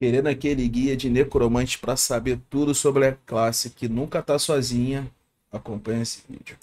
Querendo aquele guia de necromante para saber tudo sobre a classe que nunca tá sozinha, acompanhe esse vídeo.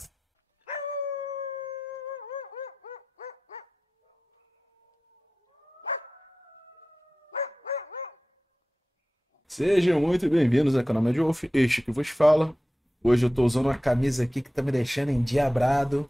Sejam muito bem-vindos ao canal de Wolf, este que vos fala. Hoje eu tô usando uma camisa aqui que tá me deixando endiabrado.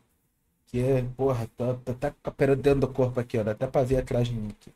Que é, porra, tá, tá, tá dentro do corpo aqui, ó. Dá até pra ver atrás de mim aqui.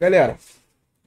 Galera,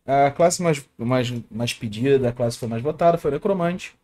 a classe mais, mais, mais pedida, a classe foi mais votada, foi Necromante.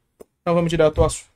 Então vamos direto ao assunto.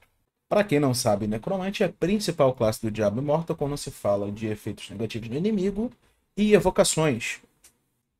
Para quem não sabe, Necromante é a principal classe do Diabo Imortal quando se fala de efeitos negativos no inimigo e evocações.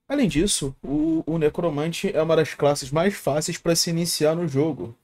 Além disso, o, o Necromante é uma das classes mais fáceis para se iniciar no jogo.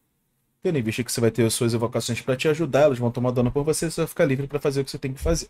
Tendo em vista que você vai ter as suas evocações para te ajudar, elas vão tomar dano por você, você vai ficar livre para fazer o que você tem que fazer.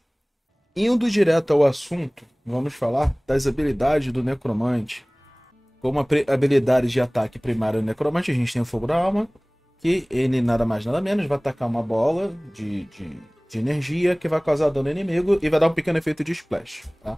Indo direto ao assunto, vamos falar das habilidades do Necromante. Como habilidades de ataque primário do Necromante, a gente tem o Fogo da Alma, que ele nada mais nada menos vai atacar uma bola de, de, de energia que vai causar dano inimigo e vai dar um pequeno efeito de splash. Tá?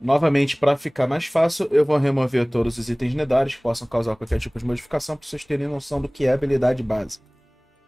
Novamente, para ficar mais fácil, eu vou remover todos os itens lendários que possam causar qualquer tipo de modificação para vocês terem noção do que é habilidade básica.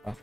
Tá?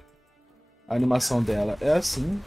A animação dela é assim.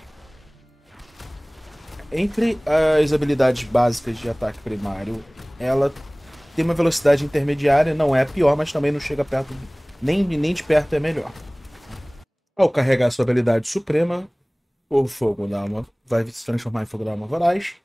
Entre as habilidades básicas de ataque primário, ela tem uma velocidade intermediária, não é pior, mas também não chega perto, nem, nem de perto é melhor. Ao carregar sua habilidade suprema, o fogo da alma vai se transformar em fogo da alma voraz,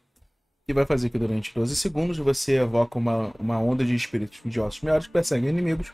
e vai fazer que durante 12 segundos você evoca uma, uma onda de espíritos de ossos melhores que perseguem inimigos,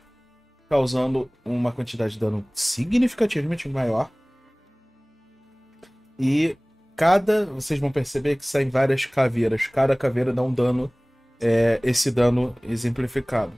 causando uma quantidade de dano significativamente maior. E cada. Vocês vão perceber que saem várias caveiras. Cada caveira dá um dano é, esse dano exemplificado.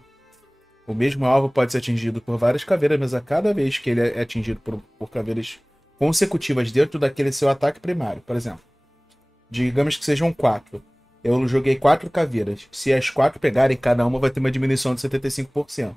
O mesmo alvo pode ser atingido por várias caveiras, mas a cada vez que ele é atingido por, por caveiras consecutivas dentro daquele seu ataque primário, por exemplo, digamos que sejam quatro. Eu joguei quatro caveiras. Se as quatro pegarem, cada uma vai ter uma diminuição de 75%.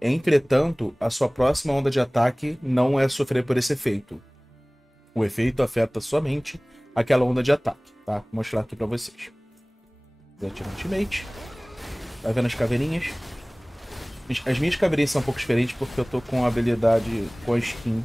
Entretanto, a sua próxima onda de ataque não é sofrer por esse efeito. O efeito afeta somente aquela onda de ataque, tá? Vou mostrar aqui para vocês. Desativar Ultimate. Tá vendo as caveirinhas? As minhas caveirinhas são um pouco diferentes porque eu tô com a habilidade com a skin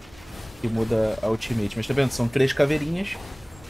que muda a Ultimate. Mas tá vendo? São três caveirinhas.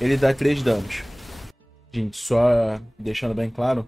Ele dá três danos. Gente, só deixando bem claro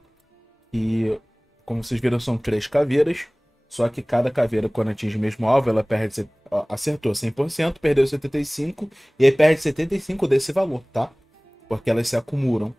que, como vocês viram, são três caveiras. Só que cada caveira, quando atinge o mesmo alvo, ela perde. Acertou 100%, perdeu 75%, e aí perde 75% desse valor, tá? Porque elas se acumulam.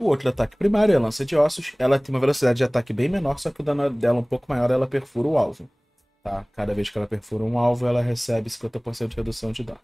O outro ataque primário é a lança de ossos. Ela tem uma velocidade de ataque bem menor, só que o dano dela um pouco maior, ela perfura o alvo. Tá? Cada vez que ela perfura um alvo, ela recebe 50% de redução de dano.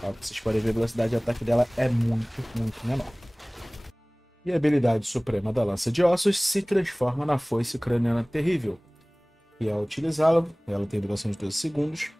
Tá? Vocês podem ver a velocidade de ataque dela é muito, muito menor. E a habilidade suprema da lança de ossos se transforma na foice craniana terrível. E ao utilizá-la, ela tem duração de 12 segundos,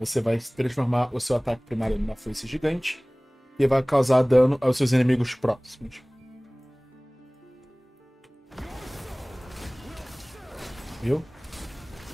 você vai transformar o seu ataque primário na foice gigante e vai causar dano aos seus inimigos próximos. Viu?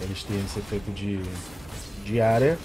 Eles têm esse efeito de, de área.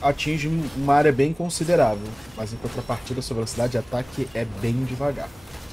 Atinge uma área bem considerável, mas em contrapartida, sua velocidade de ataque é bem devagar.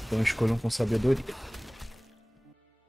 Então escolham com sabedoria.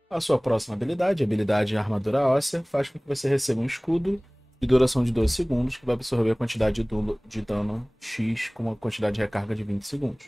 A sua próxima habilidade, habilidade Armadura Óssea, faz com que você receba um escudo de duração de 12 segundos, que vai absorver a quantidade de dano X com uma quantidade de recarga de 20 segundos.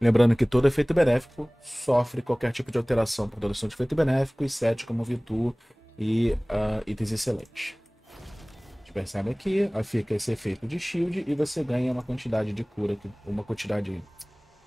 Lembrando que todo efeito benéfico sofre qualquer tipo de alteração por duração de efeito benéfico e sete como virtude e uh, itens excelentes. A gente percebe aqui, fica esse efeito de shield e você ganha uma quantidade de cura, uma quantidade,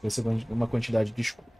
você ganha uma quantidade de escudo.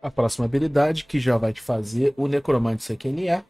A próxima habilidade que já vai te fazer o Necromante é,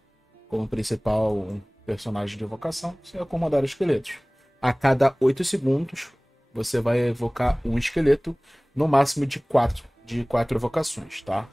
como principal personagem de evocação, você acomodar os esqueletos. A cada 8 segundos, você vai evocar um esqueleto, no máximo de 4 de quatro evocações, tá?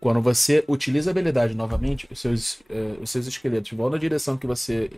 Quando você utiliza a habilidade novamente, os seus, uh, os seus esqueletos vão na direção que você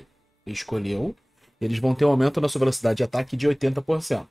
escolheu, eles vão ter um aumento na sua velocidade de ataque de 80%,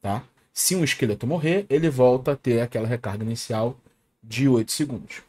tá? Se um esqueleto morrer, ele volta a ter aquela recarga inicial de 8 segundos.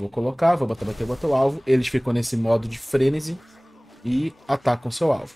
Vou colocar, vou bater, bater, bater o alvo. Eles ficam nesse modo de frenesi e atacam seu alvo.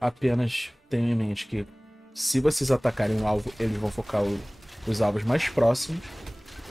Apenas tenham em mente que se vocês atacarem um alvo, eles vão focar o, os alvos mais próximos.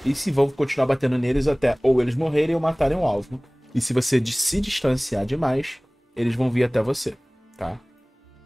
e se vão continuar batendo neles até ou eles morrerem ou matarem o alvo. E se você se distanciar demais, eles vão vir até você, tá?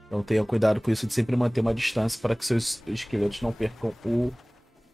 Então tenha cuidado com isso de sempre manter uma distância para que seus esqueletos não percam o,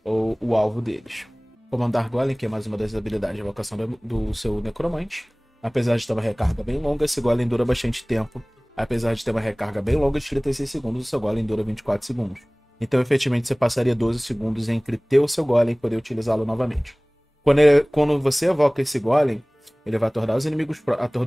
o, o alvo deles. Comandar Golem, que é mais uma das habilidades de evocação do, do seu necromante. Apesar de ter uma recarga bem longa, esse Golem dura bastante tempo. Apesar de ter uma recarga bem longa de 36 segundos, o seu Golem dura 24 segundos. Então, efetivamente, você passaria 12 segundos entre ter o seu Golem e poder utilizá-lo novamente. Quando, ele, quando você evoca esse Golem, ele vai atordoar os, inimigos,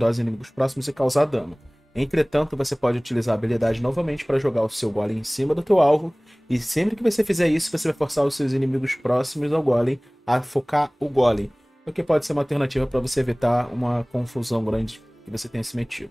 os inimigos próximos e causar dano. Entretanto, você pode utilizar a habilidade novamente para jogar o seu golem em cima do teu alvo, e sempre que você fizer isso, você vai forçar os seus inimigos próximos ao golem a focar o golem, o que pode ser uma alternativa para você evitar uma confusão grande que você tenha se metido.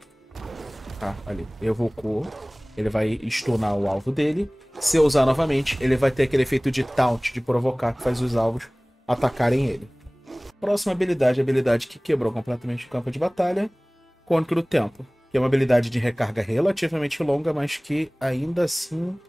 Tá, ali, evocou, ele vai stunar o alvo dele. Se eu usar novamente, ele vai ter aquele efeito de taunt, de provocar, que faz os alvos atacarem ele. Próxima habilidade, a habilidade que quebrou completamente o campo de batalha, contra o tempo que é uma habilidade de recarga relativamente longa, mas que ainda assim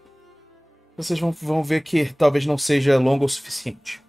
vocês vão, vão ver que talvez não seja longa o suficiente.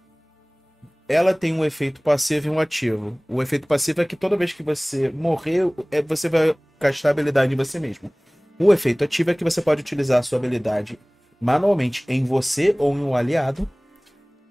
Ela tem um efeito passivo e um ativo. O efeito passivo é que toda vez que você morrer, é, você vai gastar a habilidade em você mesmo. O efeito ativo é que você pode utilizar a sua habilidade manualmente em você ou em um aliado.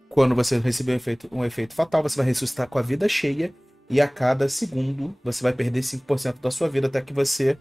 Quando você receber um efeito, um efeito fatal, você vai ressuscitar com a vida cheia e a cada segundo você vai perder 5% da sua vida até que você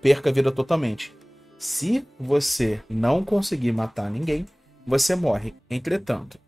perca a vida totalmente. Se você não conseguir matar ninguém, você morre. Entretanto,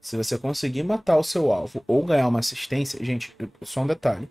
se você conseguir matar o seu alvo ou ganhar uma assistência, gente, só um detalhe.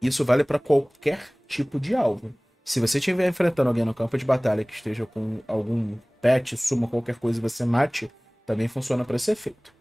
Isso vale para qualquer tipo de alvo. Se você estiver enfrentando alguém no campo de batalha que esteja com algum pet, suma, qualquer coisa e você mate, também funciona para esse efeito.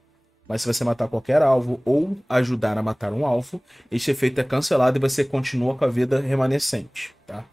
Mas se você matar qualquer alvo ou ajudar a matar um alvo, este efeito é cancelado e você continua com a vida remanescente, tá?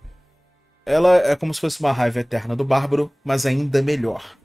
Ela é como se fosse uma raiva eterna do bárbaro, mas ainda melhor.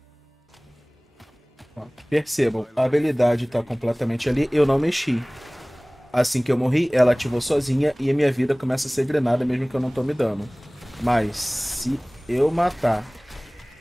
Percebam, a habilidade está completamente ali, eu não mexi. Assim que eu morri, ela ativou sozinha e a minha vida começa a ser drenada mesmo que eu não tome dano. Mas se eu matar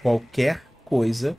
qualquer coisa,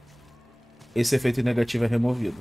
esse efeito negativo é removido.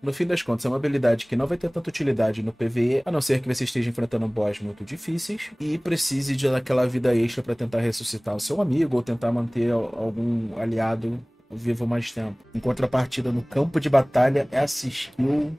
No fim das contas, é uma habilidade que não vai ter tanta utilidade no PvE, a não ser que você esteja enfrentando boss muito difíceis e precise de aquela vida extra para tentar ressuscitar o seu amigo ou tentar manter algum aliado vivo mais tempo. Em contrapartida, no campo de batalha, essa skill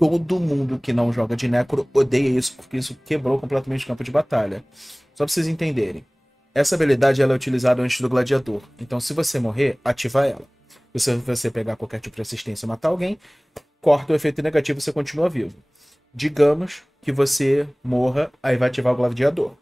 todo mundo que não joga de Necro odeia isso, porque isso quebrou completamente o campo de batalha. Só pra vocês entenderem. Essa habilidade ela é utilizada antes do gladiador. Então, se você morrer, ativa ela. Se você pegar qualquer tipo de assistência e matar alguém, corta o efeito negativo você continua vivo. Digamos que você morra, aí vai ativar o gladiador.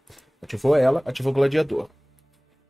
Ativou ela, ativou o gladiador.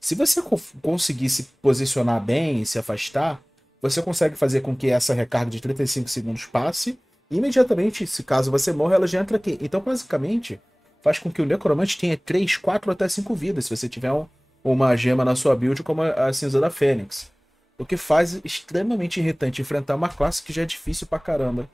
Se você conseguir se posicionar bem e se afastar, você consegue fazer com que essa recarga de 35 segundos passe. E imediatamente, se caso você morra, ela já entra aqui. Então, basicamente, faz com que o necromante tenha 3, 4 até 5 vidas, se você tiver um, uma gema na sua build como a cinza da Fênix. O que faz extremamente irritante enfrentar uma classe que já é difícil pra caramba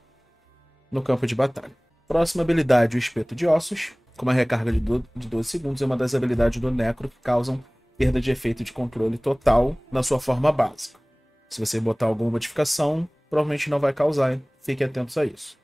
no campo de batalha. Próxima habilidade, o Espeto de Ossos, com uma recarga de 12 segundos, é uma das habilidades do Necro que causam perda de efeito de controle total na sua forma básica. Se você botar alguma modificação, provavelmente não vai causar, fiquem atentos a isso.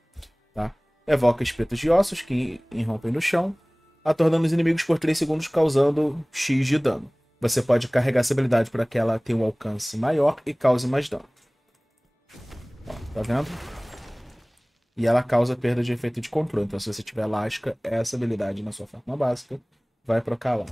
Tá? Evoca espetos de ossos que irrompem no chão, atornando os inimigos por 3 segundos, causando X de dano. Você pode carregar essa habilidade para que ela tenha um alcance maior e cause mais dano. Ó, tá vendo? E ela causa perda de efeito de controle. Então, se você tiver Lasca, essa habilidade na sua forma básica vai trocar a.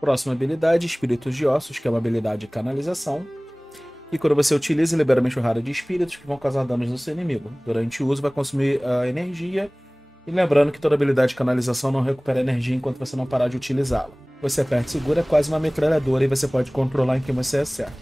Próxima habilidade, Espíritos de Ossos, que é uma habilidade de canalização. E quando você utiliza, libera uma enxurrada de espíritos que vão causar danos no seu inimigo. Durante o uso, vai consumir a uh, energia. E lembrando que toda habilidade de canalização não recupera energia enquanto você não parar de utilizá-la. Você aperta segura, é quase uma metralhadora e você pode controlar em quem você acerta.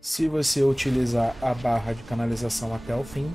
Se você utilizar a barra de canalização até o fim,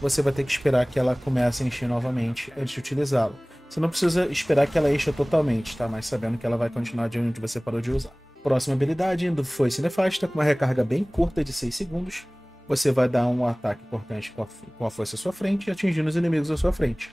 você vai ter que esperar que ela comece a encher novamente antes de utilizá-la. Você não precisa esperar que ela encha totalmente, tá? Mas sabendo que ela vai continuar de onde você parou de usar. Próxima habilidade, indo Foice Nefasta, com uma recarga bem curta de 6 segundos. Você vai dar um ataque importante com a, com a foice à sua frente, atingindo os inimigos à sua frente.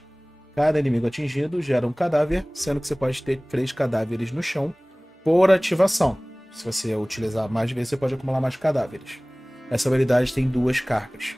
Cada inimigo atingido gera um cadáver, sendo que você pode ter três cadáveres no chão por ativação. Se você utilizar mais vezes, você pode acumular mais cadáveres. Essa habilidade tem duas cargas.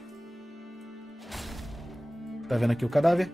Tá vendo aqui o cadáver?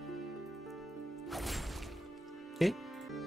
Ok.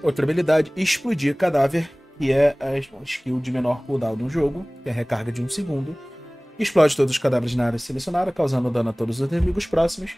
Outra habilidade, explodir cadáver, que é a skill de menor cooldown no jogo, é a recarga de um segundo. Explode todos os cadáveres na área selecionada, causando dano a todos os inimigos próximos.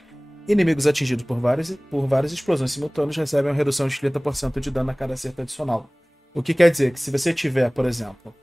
Inimigos atingidos por várias, por várias explosões simultâneas recebem uma redução de 30% de dano a cada acerto adicional. O que quer dizer que se você tiver, por exemplo,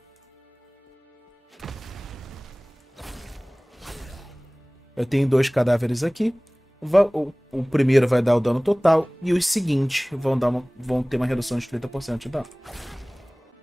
eu tenho dois cadáveres aqui, o, primeiro vai dar o dano total e os seguintes vão, dar uma, vão ter uma redução de 30% de dano.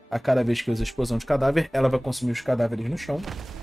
A cada vez que usa explosão de cadáver, ela vai consumir os cadáveres no chão,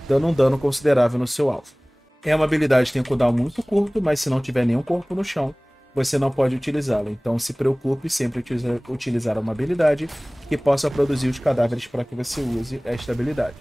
dando um dano considerável no seu alvo. É uma habilidade que tem um cooldown muito curto, mas se não tiver nenhum corpo no chão, você não pode utilizá-la. Então se preocupe sempre em utilizar uma habilidade que possa produzir os cadáveres para que você use esta habilidade.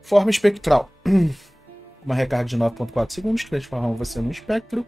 Forma espectral. Uma recarga de 9.4 segundos, transforma você num espectro,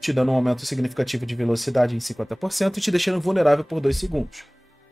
te dando um aumento significativo de velocidade em 50% e te deixando vulnerável por 2 segundos.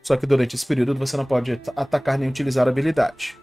Só que durante esse período você não pode atacar nem utilizar habilidade.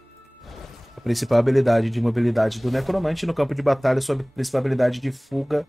Principal habilidade de mobilidade do Necromante no campo de batalha sua principal habilidade de fuga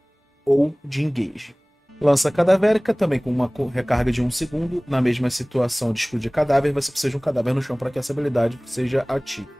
ou de engage. Lança cadavérica, também com uma recarga de 1 um segundo. Na mesma situação de explodir cadáver, você precisa de um cadáver no chão para que essa habilidade seja ativa.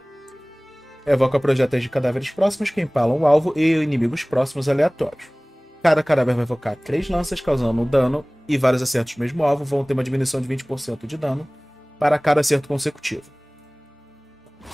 Evoca projéteis de cadáveres próximos que empalam o alvo e inimigos próximos aleatórios. Cada cadáver vai evocar 3 lanças, causando dano, e vários acertos do mesmo alvo vão ter uma diminuição de 20% de dano para cada acerto consecutivo.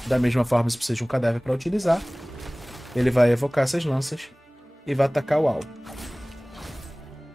Da mesma forma, você precisa de um cadáver para utilizar. Ele vai evocar essas lanças e vai atacar o alvo.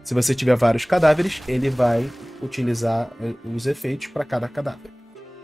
Se você tiver vários cadáveres, ele vai utilizar eh, os efeitos para cada cadáver.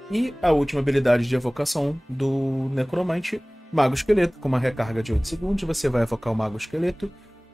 E a última habilidade de evocação do Necromante, Mago Esqueleto, com uma recarga de 8 segundos, você vai evocar o Mago Esqueleto.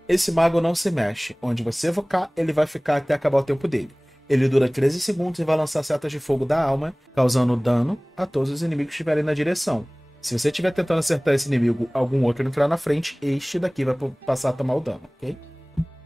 Esse mago não se mexe. Onde você evocar, ele vai ficar até acabar o tempo dele. Ele dura 13 segundos e vai lançar setas de fogo da alma, causando dano a todos os inimigos que estiverem na direção. Se você estiver tentando acertar esse inimigo, algum outro entrar na frente, este daqui vai passar a tomar o dano, ok?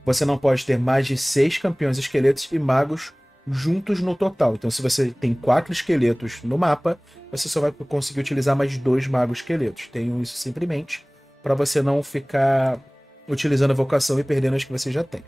você não pode ter mais de seis campeões esqueletos e magos juntos no total. Então, se você tem quatro esqueletos no mapa, você só vai conseguir utilizar mais dois magos esqueletos. Tenham isso sempre em mente, para você não ficar utilizando a vocação e perdendo as que você já tem.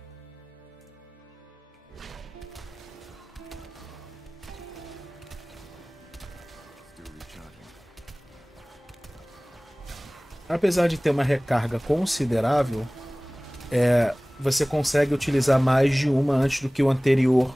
Apesar de ter uma recarga considerável, é, você consegue utilizar mais de uma antes do que o anterior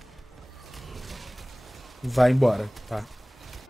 vá embora, tá?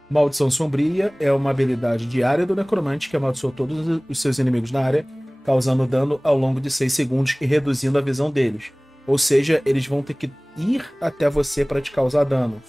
Maldição Sombria é uma habilidade diária do Necromante que amaldiçoa todos os seus inimigos na área, causando dano ao longo de 6 segundos e reduzindo a visão deles. Ou seja, eles vão ter que ir até você para te causar dano.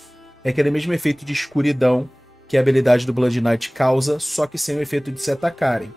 É aquele mesmo efeito de escuridão que a habilidade do Blood Knight causa, só que sem o efeito de se atacarem.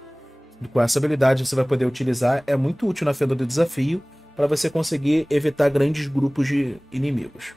Com essa habilidade você vai poder utilizar, é muito útil na fenda do desafio, para você conseguir evitar grandes grupos de inimigos.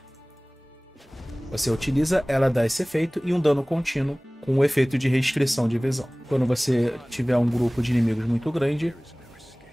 Você utiliza, ela dá esse efeito e um dano contínuo com o efeito de restrição de visão. Quando você tiver um grupo de inimigos muito grande,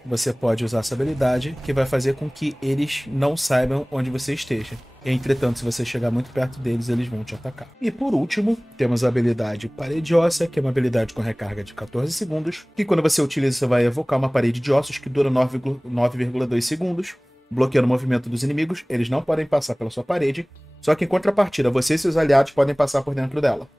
você pode usar essa habilidade que vai fazer com que eles não saibam onde você esteja. Entretanto, se você chegar muito perto deles, eles vão te atacar. E por último, temos a habilidade Parede Óssea, que é uma habilidade com recarga de 14 segundos, que quando você utiliza, você vai evocar uma parede de ossos que dura 9,2 segundos, bloqueando o movimento dos inimigos. Eles não podem passar pela sua parede, só que em contrapartida, você e seus aliados podem passar por dentro dela.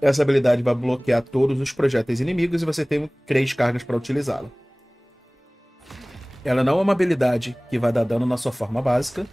Essa habilidade vai bloquear todos os projéteis inimigos e você tem três cargas para utilizá-la. Ela não é uma habilidade que vai dar dano na sua forma básica,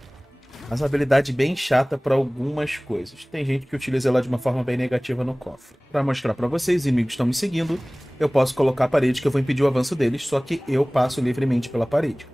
mas uma habilidade bem chata para algumas coisas. Tem gente que utiliza ela de uma forma bem negativa no cofre. Para mostrar para vocês, os inimigos estão me seguindo, eu posso colocar a parede que eu vou impedir o avanço deles, só que eu passo livremente pela parede.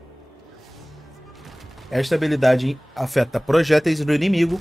Esta habilidade afeta projéteis do inimigo,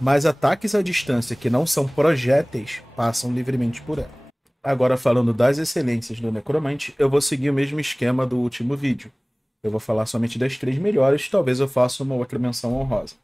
mas ataques à distância que não são projéteis passam livremente por ela. Agora falando das excelências do Necromante, eu vou seguir o mesmo esquema do último vídeo. Eu vou falar somente das três melhores, talvez eu faça uma outra menção honrosa.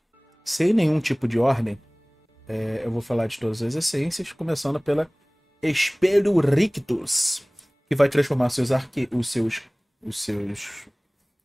Sem nenhum tipo de ordem, é, eu vou falar de todas as essências, começando pela Espelho Rictus, que vai transformar seus arque... os seus os seus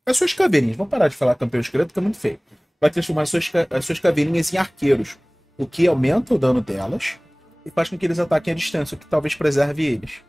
as suas caveirinhas. Vamos parar de falar campeão esqueleto, que é muito feio. Vai transformar as suas, as suas caveirinhas em arqueiros, o que aumenta o dano delas e faz com que eles ataquem à distância, o que talvez preserve eles.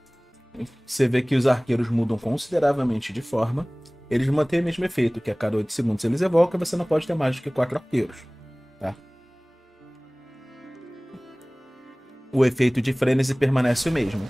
Você vê que os arqueiros mudam consideravelmente de forma eles mantêm o mesmo efeito, que a cada 8 segundos eles evocam e você não pode ter mais do que 4 arqueiros. Tá? O efeito de frenesi permanece o mesmo.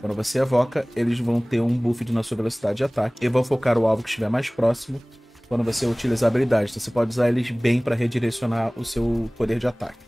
Quando você evoca, eles vão ter um buff na sua velocidade de ataque e vão focar o alvo que estiver mais próximo quando você utilizar a habilidade. Então você pode usar eles bem para redirecionar o seu poder de ataque.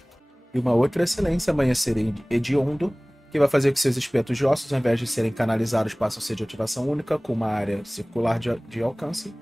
E uma outra excelência, amanhecer hediondo, que vai fazer que seus espetos de ossos, ao invés de serem canalizados, passam a ser de ativação única, com uma área circular de, de alcance.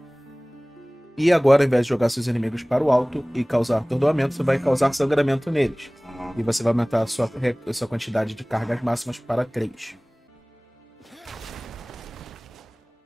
E agora, ao invés de jogar seus inimigos para o alto e causar atordoamento, você vai causar sangramento neles. E você vai aumentar a sua, a sua quantidade de cargas máximas para 3.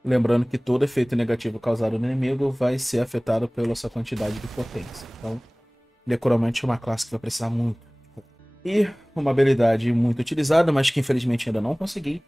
Lembrando que todo efeito negativo causado no inimigo vai ser afetado pela sua quantidade de potência. Então, Necromante é uma classe que vai precisar muito e uma habilidade muito utilizada, mas que infelizmente ainda não consegui.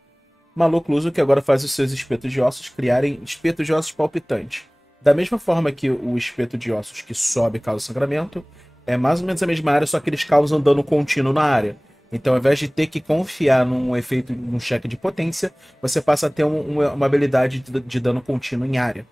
Malucluso, que agora faz os seus espetos de ossos criarem espetos de ossos palpitantes. Da mesma forma que o espeto de ossos que sobe causa sangramento, é mais ou menos a mesma área, só que eles causam dano contínuo na área. Então, ao invés de ter que confiar num efeito, num cheque de potência, você passa a ter um, uma habilidade de, de dano contínuo em área.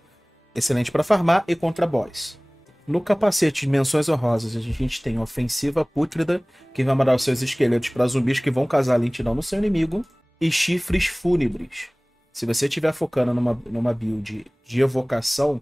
Excelente para farmar e contra boss. No capacete de Menções Honrosas, a gente tem Ofensiva Pútrida, que vai mandar os seus esqueletos para zumbis que vão causar lentidão no seu inimigo, e Chifres Fúnebres. Se você estiver focando numa, numa build de evocação,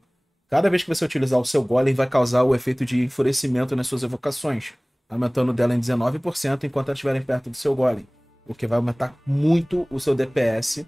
cada vez que você utilizar o seu golem, vai causar o efeito de enfurecimento nas suas evocações, aumentando dela em 19% enquanto elas estiverem perto do seu golem, o que vai aumentar muito o seu DPS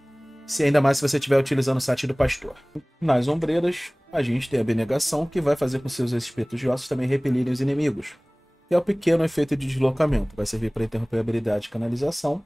se ainda mais se você estiver utilizando o site do pastor. Nas ombreiras, a gente tem a benegação, que vai fazer com seus espetos de ossos também repelirem os inimigos. E é o pequeno efeito de deslocamento, vai servir para interromper a habilidade de canalização,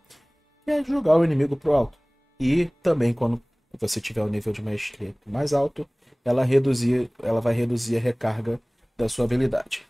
e é jogar o inimigo para o alto. E também quando você tiver o um nível de maestria mais alto, ela, reduzir, ela vai reduzir a recarga da sua habilidade.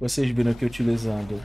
Vocês viram aqui utilizando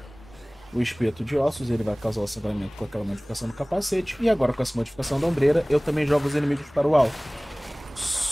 o espeto de ossos, ele vai causar o sangramento com aquela modificação do capacete. E agora com essa modificação da ombreira, eu também jogo os inimigos para o alto.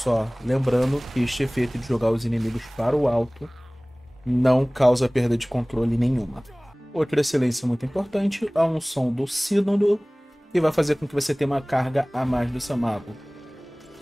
Só lembrando que este efeito de jogar os inimigos para o alto não causa perda de controle nenhuma. Outra excelência muito importante é a unção do sínodo, que vai fazer com que você tenha uma carga a mais do seu mago.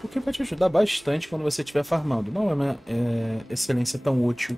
O que vai te ajudar bastante quando você estiver farmando. Não é uma é, excelência tão útil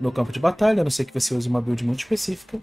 no campo de batalha, a não ser que você use uma build muito específica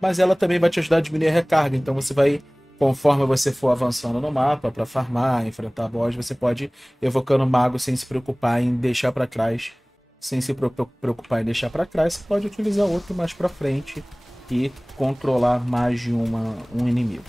mas ela também vai te ajudar a diminuir a recarga. Então você vai, conforme você for avançando no mapa para farmar, enfrentar boss, você pode ir evocando mago sem se preocupar em deixar para trás. Sem se preocupar em deixar para trás, você pode utilizar outro mais para frente e controlar mais de uma, um inimigo.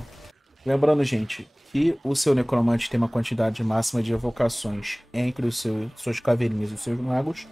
Lembrando, gente, que o seu necromante tem uma quantidade máxima de evocações entre os seus, suas caveirinhas e os seus magos,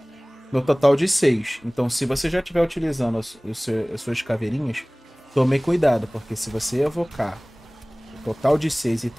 no total de 6. Então, se você já estiver utilizando as, as suas caveirinhas, Tome cuidado, porque se você evocar total de 6 e,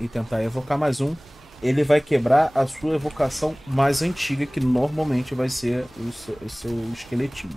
e tentar evocar mais um, ele vai quebrar a sua evocação mais antiga, que normalmente vai ser o seu, o seu esqueletinho.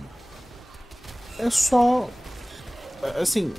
É só. Assim,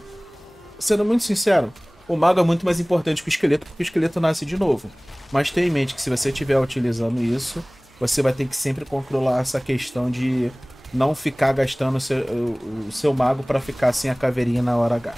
sendo muito sincero, o mago é muito mais importante que o esqueleto, porque o esqueleto nasce de novo. Mas tenha em mente que se você estiver utilizando isso, você vai ter que sempre controlar essa questão de não ficar gastando o seu, o seu mago para ficar sem a caveirinha na hora H.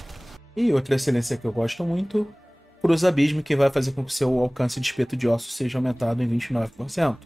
E outra excelência que eu gosto muito, Cruz Abismo, que vai fazer com que o seu alcance de espeto de ossos seja aumentado em 29%.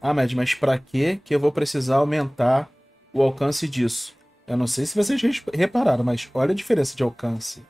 Ah, Mad, mas para que que eu vou precisar aumentar o alcance disso? Eu não sei se vocês repararam, mas olha a diferença de alcance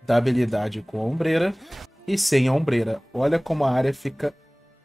da habilidade com a ombreira e sem a ombreira. Olha como a área fica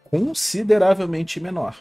consideravelmente menor.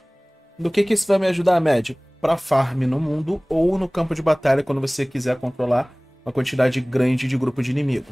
Do que, que isso vai me ajudar, médio? para farm no mundo ou no campo de batalha quando você quiser controlar uma quantidade grande de grupo de inimigo.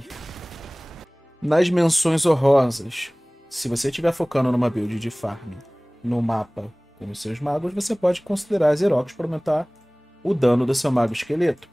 Nas menções horrorosas, se você estiver focando numa build de farm no mapa com os seus magos, você pode considerar as Herox para aumentar o dano do seu mago esqueleto.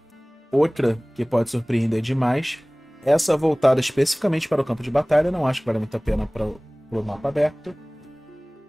Outra que pode surpreender demais, essa voltada especificamente para o campo de batalha, não acho que vale muito a pena para o mapa aberto,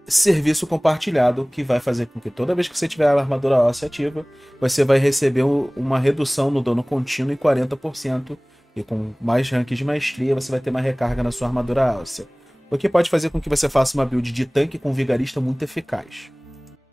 serviço compartilhado que vai fazer com que toda vez que você tiver a armadura óssea ativa, você vai receber uma redução no dano contínuo em 40%. E com mais ranks de maestria, você vai ter uma recarga na sua armadura óssea. O que pode fazer com que você faça uma build de tanque com vigarista muito eficaz.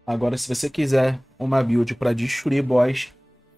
Agora, se você quiser uma build para destruir boss,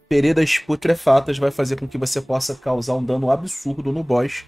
Peredas Putrefatas vai fazer com que você possa causar um dano absurdo no boss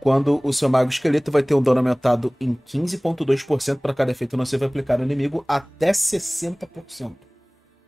quando o seu mago esqueleto vai ter um dano aumentado em 15,2% para cada efeito nocivo aplicado no inimigo até 60%.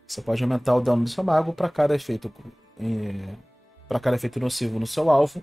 Você pode aumentar o dano do seu mago para cada efeito é, para cada efeito nocivo no seu alvo.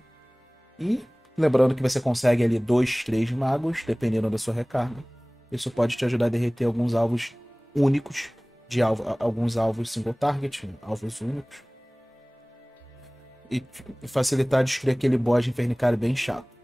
E lembrando que você consegue ali dois, três magos, dependendo da sua recarga. Isso pode te ajudar a derreter alguns alvos únicos, de alvo, alguns alvos single target, alvos únicos. E facilitar destruir aquele boss infernicário bem chato.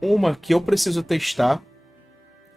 Uma que eu preciso testar,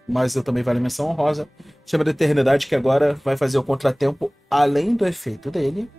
mas eu também vale menção honrosa, chama de Eternidade, que agora vai fazer o contratempo além do efeito dele.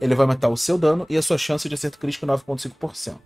Ele vai matar o seu dano e a sua chance de acerto crítico 9.5%.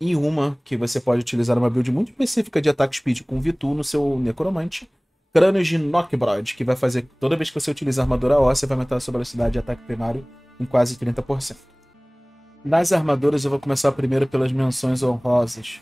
E uma que você pode utilizar uma build muito específica de ataque speed com Vitu no seu Necromante. Crânios de Knockbrod, que vai fazer toda vez que você utilizar armadura óssea, vai aumentar a sua velocidade de ataque primário em quase 30%. Nas armaduras eu vou começar primeiro pelas menções honrosas.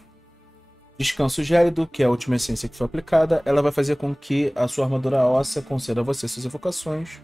Descanso gélido, que é a última essência que foi aplicada, ela vai fazer com que a sua armadura óssea conceda a você suas evocações.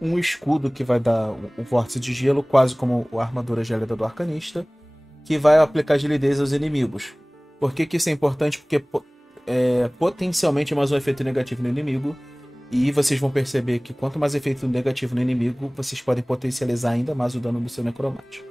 Um escudo que vai dar o vórtice de gelo, quase como a armadura gélida do arcanista que vai aplicar agilidez aos inimigos. Por que, que isso é importante? Porque é, potencialmente é mais um efeito negativo no inimigo. E vocês vão perceber que quanto mais efeito negativo no inimigo, vocês podem potencializar ainda mais o dano do seu necromante.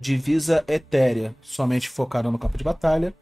Divisa etérea, somente focada no campo de batalha,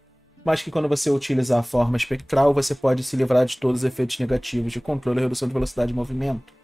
mas que quando você utilizar a forma espectral, você pode se livrar de todos os efeitos negativos de controle e redução de velocidade de movimento.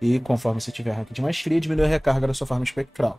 E conforme você tiver rank de maestria, diminui a recarga da sua forma espectral.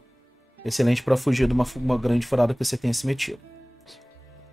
Excelente para fugir de uma, uma grande furada que você tenha se metido.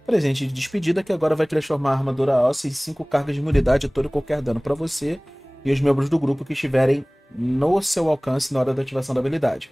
Presente de despedida que agora vai transformar a armadura óssea em 5 cargas de imunidade a todo e qualquer dano para você e os membros do grupo que estiverem no seu alcance na hora da ativação da habilidade.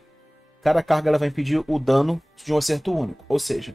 Cada carga ela vai impedir o dano de um acerto único, ou seja,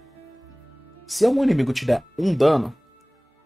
se algum inimigo te der um dano,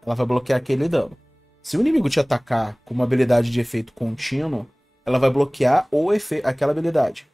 ela vai bloquear aquele dano. Se o inimigo te atacar com uma habilidade de efeito contínuo, ela vai bloquear o efe aquela habilidade.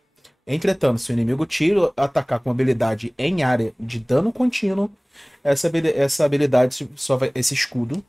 Entretanto, se o inimigo tira atacar com habilidade em área de dano contínuo, essa, essa habilidade só vai. Esse escudo.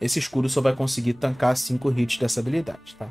Esse escudo só vai conseguir tancar 5 hits dessa habilidade, tá?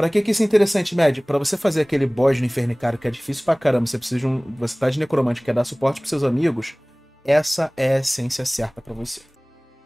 Pra que, que isso é interessante, Med? Pra você fazer aquele boss no Infernicário que é difícil pra caramba, você precisa de um. Você tá de necromante, quer dar suporte pros seus amigos. Essa é a essência certa para você.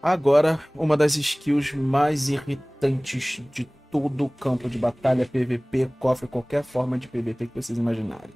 Agora, uma das skills mais irritantes de todo o campo de batalha, PVP, cofre, qualquer forma de PVP que vocês imaginarem.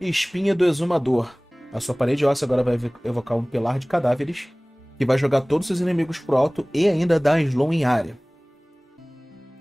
Espinha do Exumador. A sua parede óssea agora vai evocar um pilar de cadáveres, que vai jogar todos os inimigos pro alto e ainda dar slow em área.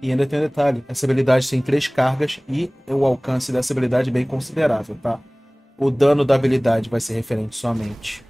E ainda tem um detalhe, essa habilidade tem três cargas e o alcance dessa habilidade é bem considerável, tá? O dano da habilidade vai ser referente somente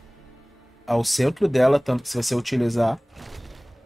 ao centro dela, tanto que se você utilizar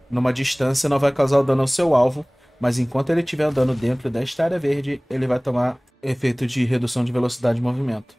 numa distância não vai causar dano ao seu alvo, mas enquanto ele estiver andando dentro desta área verde, ele vai tomar efeito de redução de velocidade de movimento.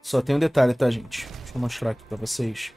Só tem um detalhe, tá, gente? Deixa eu mostrar aqui para vocês.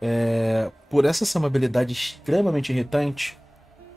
É... Por essa ser uma habilidade extremamente irritante,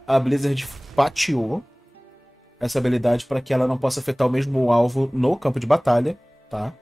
a Blizzard fatiou essa habilidade para que ela não possa afetar o mesmo alvo no campo de batalha, tá?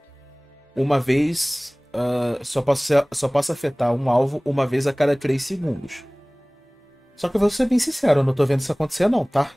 Uma vez, uh, só, possa, só possa afetar um alvo uma vez a cada 3 segundos. Só que eu vou ser bem sincero, eu não tô vendo isso acontecer não, tá?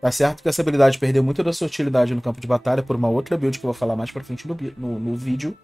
Tá certo que essa habilidade perdeu muito da sua utilidade no campo de batalha por uma outra build que eu vou falar mais pra frente no, no, no vídeo.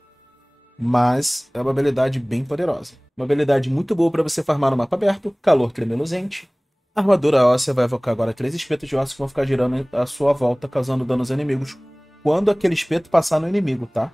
Mas é uma habilidade bem poderosa. Uma habilidade muito boa para você farmar no mapa aberto, calor tremeluzente. Armadura óssea vai evocar agora três espetos de ossos que vão ficar girando à sua volta, causando dano aos inimigos. Quando aquele espeto passar no inimigo, tá?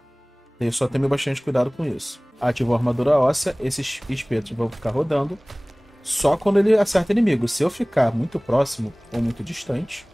Eu só tenho bastante cuidado com isso. Ativou a armadura óssea, esses espetos vão ficar rodando só quando ele acerta inimigo. Se eu ficar muito próximo ou muito distante,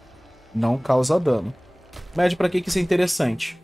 não causa dano. Médio, para que, isso é interessante?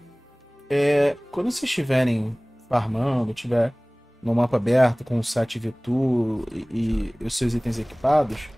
É, quando vocês estiverem farmando, tiver no mapa aberto com o set Vitu e, e, os seus itens equipados,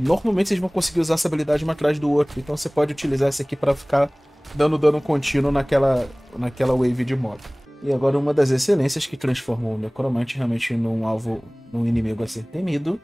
normalmente vocês vão conseguir usar essa habilidade um atrás do outro. Então você pode utilizar essa aqui para ficar dando dano contínuo naquela, naquela wave de moto. E agora uma das excelências que transformou o Necromante realmente num alvo, num inimigo a ser temido,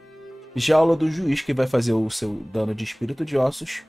Jaula do Juiz, que vai fazer o seu dano de espírito de ossos,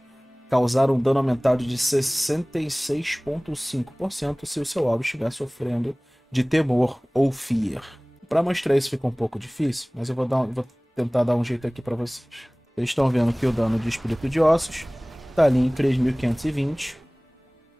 causar um dano aumentado de 66,5% se o seu alvo estiver sofrendo de temor ou fear. Para mostrar isso fica um pouco difícil, mas eu vou, dar, vou tentar dar um jeito aqui para vocês. Vocês estão vendo que o dano de espírito de ossos está ali em 3.520,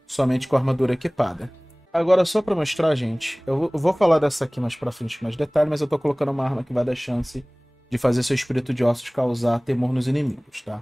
somente com a armadura equipada. Agora, só pra mostrar, gente, eu vou falar dessa aqui mais pra frente, mais detalhe, mas eu tô colocando uma arma que vai dar chance de fazer seu espírito de ossos causar temor nos inimigos, tá?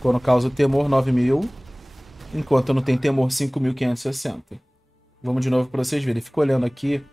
Quando causa temor, 9000. Enquanto não tem temor, 5560. Vamos de novo pra vocês verem. Fica olhando aqui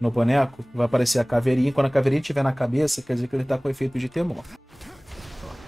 no boneco, vai aparecer a caveirinha. Quando a caveirinha estiver na cabeça, quer dizer que ele tá com efeito de temor.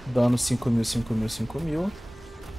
Dano 5000, 5000, 5000.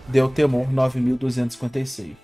Deu temor 9256.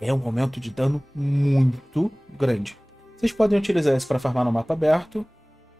É um aumento de dano muito grande. Vocês podem utilizar isso para farmar no mapa aberto.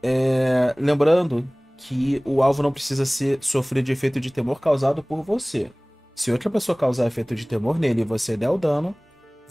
É... Lembrando que o alvo não precisa ser sofrer de efeito de temor causado por você. Se outra pessoa causar efeito de temor nele e você der o dano,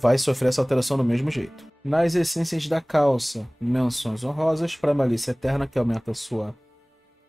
vai sofrer essa alteração do mesmo jeito. Nas essências da calça, menções honrosas para malícia eterna, que aumenta a sua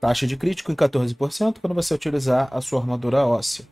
taxa de crítico em 14% quando você utilizar a sua armadura óssea.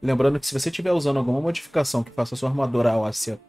Lembrando que se você estiver usando alguma modificação que faça a sua armadura óssea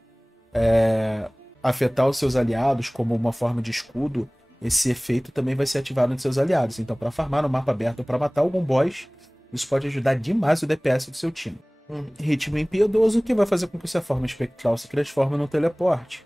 é, afetar os seus aliados como uma forma de escudo, esse efeito também vai ser ativado nos seus aliados. Então, para farmar no mapa aberto para matar algum boss, isso pode ajudar demais o DPS do seu time. Um ritmo impiedoso que vai fazer com que sua forma espectral se transforme num teleporte.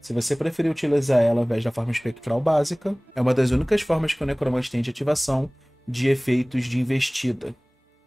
Se você preferir utilizar ela ao invés da forma espectral básica, é uma das únicas formas que o Necromante tem de ativação de efeitos de investida,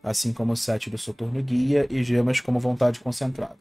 assim como o set do Soturno Guia e gemas como vontade concentrada.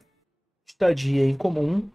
Estadia incomum,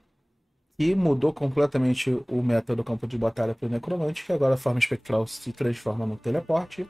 que mudou completamente o meta do campo de batalha para o Necromante, que agora a forma espectral se transforma no teleporte.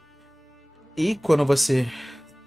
E quando você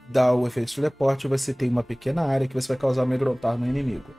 dá o efeito de teleporte, você tem uma pequena área que você vai causar amedrontar no inimigo.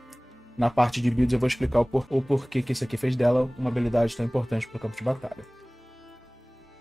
Na parte de builds eu vou explicar o, por, o porquê que isso aqui fez dela uma habilidade tão importante para o campo de batalha.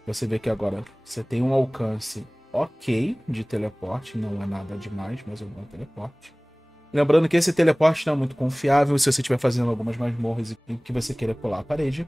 Você vê que agora você tem um alcance ok de teleporte, não é nada demais, mas é um bom teleporte. Lembrando que esse teleporte não é muito confiável se você estiver fazendo algumas masmorras e que você queira pular a parede.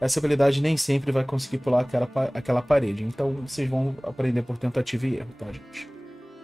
Essa habilidade nem sempre vai conseguir pular aquela, aquela parede, então vocês vão aprender por tentativa e erro, tá, gente?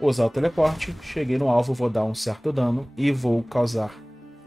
Usar o teleporte, cheguei no alvo, vou dar um certo dano e vou causar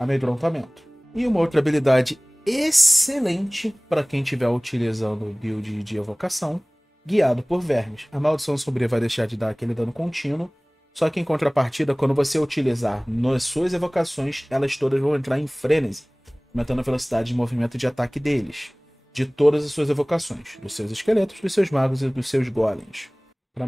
amedrontamento. E uma outra habilidade excelente para quem estiver utilizando o build de evocação guiado por vermes. A maldição sombria vai deixar de dar aquele dano contínuo, só que em contrapartida, quando você utilizar nas suas evocações, elas todas vão entrar em frenesi, aumentando a velocidade de movimento de ataque deles, de todas as suas evocações, dos seus esqueletos, dos seus magos e dos seus golems, para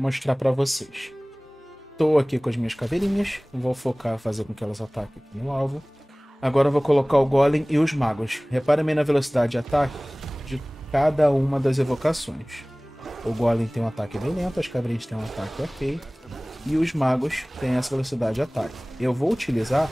mostrar para vocês. Estou aqui com as minhas caveirinhas, vou focar fazer com que elas ataquem aqui no alvo. Agora eu vou colocar o golem e os magos. Repare bem na velocidade de ataque de cada uma das evocações. O Golem tem um ataque bem lento, as caveirinhas têm um ataque ok. E os magos têm essa velocidade de ataque. Eu vou utilizar.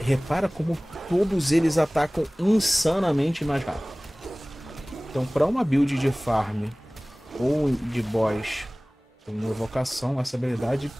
Repara como todos eles atacam insanamente mais rápido. Então, para uma build de farm ou de boss com evocação, essa habilidade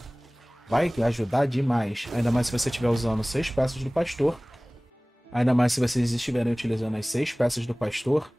vai ajudar demais. Ainda mais se você estiver usando seis peças do pastor. Ainda mais se vocês estiverem utilizando as seis peças do pastor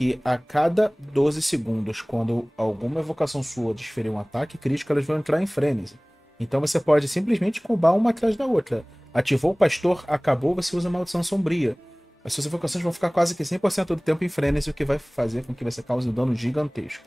e a cada 12 segundos, quando alguma evocação sua desferir um ataque crítico, elas vão entrar em frenesi. Então você pode simplesmente combar uma atrás da outra. Ativou o pastor, acabou, você usa maldição sombria. As suas evocações vão ficar quase que 100% do tempo em frenesi, o que vai fazer com que você cause um dano gigantesco.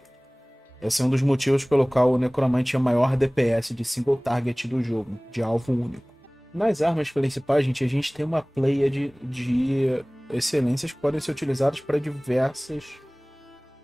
Esse é um dos motivos pelo qual o Necromante é o maior DPS de single target do jogo, de alvo único. Nas armas principais, gente, a gente tem uma pleia de, de excelências que podem ser utilizadas para diversas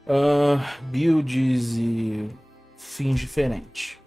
uh, builds e fins diferentes.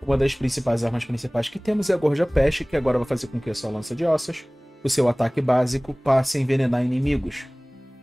Uma das principais armas principais que temos é a Gorja Peste, que agora vai fazer com que a sua lança de ossos, o seu ataque básico, passe a envenenar inimigos.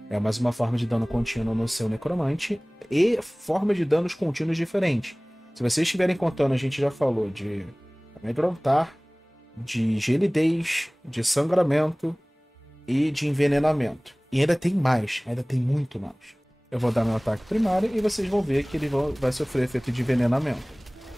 É mais uma forma de dano contínuo no seu necromante e formas de danos contínuos diferentes. Se vocês estiverem contando, a gente já falou de amedrontar, de gelidez, de sangramento, e de envenenamento. E ainda tem mais, ainda tem muito mais. Eu vou dar meu ataque primário e vocês vão ver que ele vai sofrer efeito de envenenamento.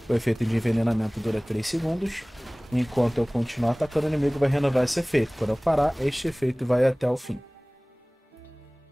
O efeito de envenenamento dura 3 segundos. Enquanto eu continuar atacando o inimigo, vai renovar esse efeito. Quando eu parar, este efeito vai até o fim.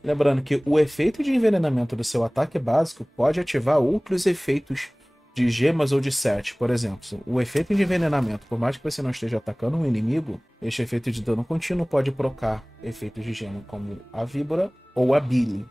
Lembrando que o efeito de envenenamento do seu ataque básico pode ativar outros efeitos de gemas ou de set, por exemplo. O efeito de envenenamento, por mais que você não esteja atacando um inimigo, este efeito de dano contínuo pode procar efeitos de gema como a víbora ou a bile.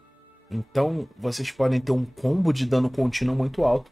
Então, vocês podem ter um combo de dano contínuo muito alto,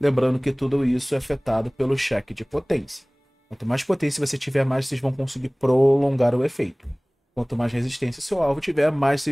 lembrando que tudo isso é afetado pelo cheque de potência. Quanto mais potência você tiver, mais vocês vão conseguir prolongar o efeito. Quanto mais resistência seu alvo tiver, mais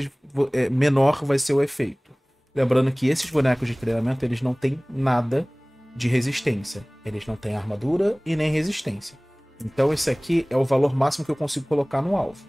é, menor vai ser o efeito. Lembrando que esses bonecos de treinamento eles não têm nada de resistência. Eles não têm armadura e nem resistência. Então esse aqui é o valor máximo que eu consigo colocar no alvo.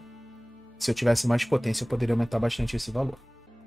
Se eu tivesse mais potência, eu poderia aumentar bastante esse valor.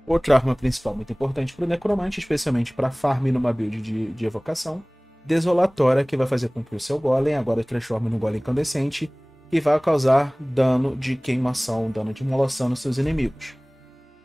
Outra arma principal muito importante para o Necromante, especialmente para farm numa build de, de evocação, Desolatória, que vai fazer com que o seu Golem agora transforme no Golem Incandescente e vai causar dano de queimação, dano de imolação nos seus inimigos.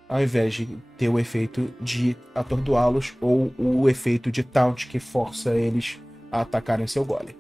Ao invés de ter o efeito de atordoá-los ou o efeito de taunt que força eles a atacarem seu Golem.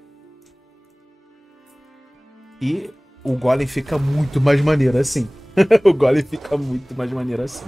E o Golem fica muito mais maneiro assim. o Golem fica muito mais maneiro assim.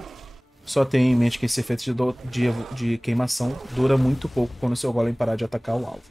Só tenha em mente que esse efeito de, de, de queimação dura muito pouco quando seu golem parar de atacar o alvo.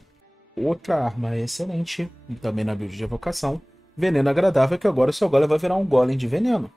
Outra arma excelente, também na build de evocação, veneno agradável, que agora o seu golem vai virar um golem de veneno.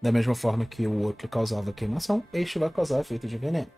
Da mesma forma que o outro causava queimação, este vai causar efeito de veneno.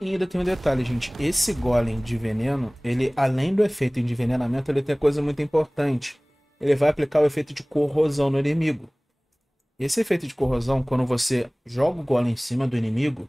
E ainda tem um detalhe, gente. Esse golem de veneno, ele, além do efeito de envenenamento, ele tem coisa muito importante. Ele vai aplicar o efeito de corrosão no inimigo. Esse efeito de corrosão, quando você joga o golem em cima do inimigo,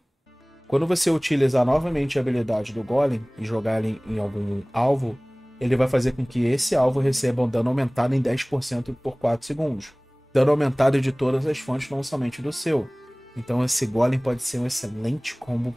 quando você utilizar novamente a habilidade do golem e jogar ele em algum alvo, ele vai fazer com que esse alvo receba um dano aumentado em 10% por 4 segundos. Dano aumentado de todas as fontes, não somente do seu. Então esse golem pode ser um excelente combo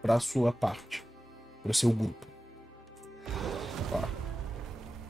para sua parte, para o seu grupo. Ó.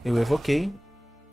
Eu evoquei,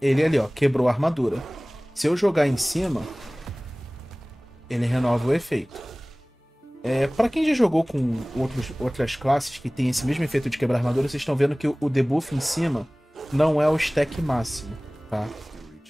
ele ali ó, quebrou a armadura. Se eu jogar em cima, ele renova o efeito. É, para quem já jogou com outros, outras classes que tem esse mesmo efeito de quebrar armadura, vocês estão vendo que o, o debuff em cima não é o stack máximo, tá?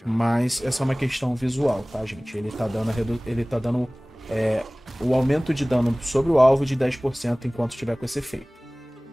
Mas é só uma questão visual, tá, gente? Ele tá dando, ele tá dando é, o aumento de dano sobre o alvo de 10% enquanto estiver com esse efeito.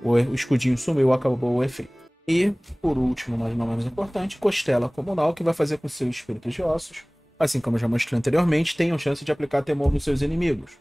O, o escudinho sumiu, acabou o efeito. E, por último, mas não menos importante, Costela Comunal, que vai fazer com seus espíritos de ossos assim como eu já mostrei anteriormente, tenham chance de aplicar temor nos seus inimigos.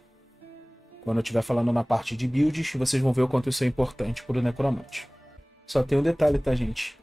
Quando eu estiver falando na parte de builds, vocês vão ver o quanto isso é importante para o necromante. Só tem um detalhe, tá, gente?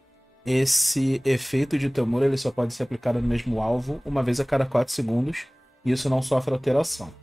Esse efeito de temor ele só pode ser aplicado no mesmo alvo uma vez a cada 4 segundos, e isso não sofre alteração.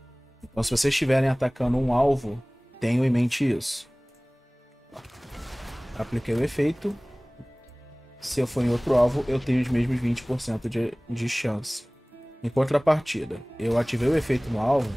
Então, se vocês estiverem atacando um alvo, tenham em mente isso. Apliquei o efeito. Se eu for em outro alvo, eu tenho os mesmos 20% de, de chance. Em contrapartida, eu ativei o efeito no alvo,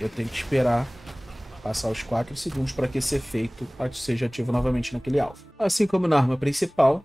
eu tenho que esperar passar os 4 segundos para que esse efeito seja ativo novamente naquele alvo. Assim como na arma principal,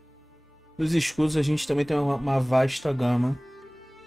nos escudos a gente também tem uma, uma vasta gama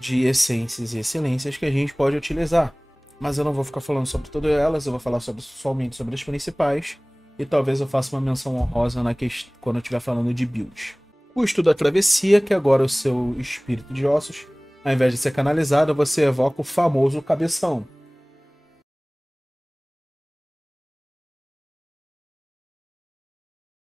de essências e excelências que a gente pode utilizar. Mas eu não vou ficar falando sobre todas elas, eu vou falar sobre, somente sobre as principais. E talvez eu faça uma menção honrosa na quando eu estiver falando de builds. Custo da travessia, que agora o seu espírito de ossos, ao invés de ser canalizado, você evoca o famoso cabeção.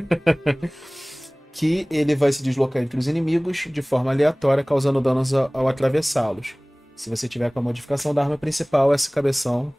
que ele vai se deslocar entre os inimigos de forma aleatória, causando danos ao, ao atravessá-los. Se você tiver com a modificação da arma principal, esse cabeção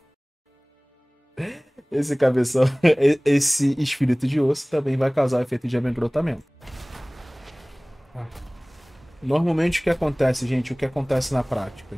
esse cabeção, esse espírito de osso também vai causar efeito de amedrontamento. Normalmente o que acontece, gente, o que acontece na prática?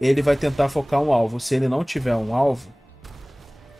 Ele vai tentar focar um alvo. Se ele não tiver um alvo,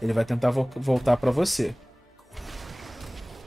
ele vai tentar vo voltar para você.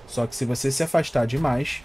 Só que se você se afastar demais,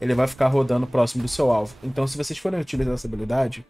ele vai ficar rodando próximo do seu alvo. Então, se vocês forem utilizar essa habilidade,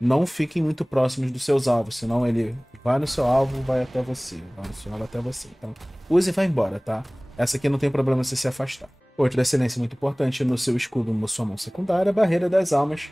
não fiquem muito próximos dos seus alvos, senão ele vai no seu alvo, vai até você, vai no seu alvo até você. Então, use e vai embora, tá? Essa aqui não tem problema você se afastar. Outra excelência muito importante no seu escudo, na sua mão secundária, a barreira das almas,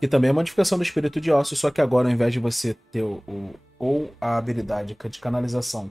que também é modificação do espírito de ossos, só que agora ao invés de você ter o, o ou a habilidade de canalização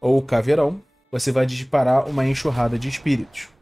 ou o caveirão, você vai disparar uma enxurrada de espíritos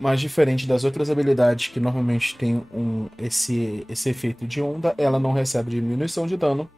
mas diferente das outras habilidades que normalmente tem um, esse, esse efeito de onda, ela não recebe diminuição de dano.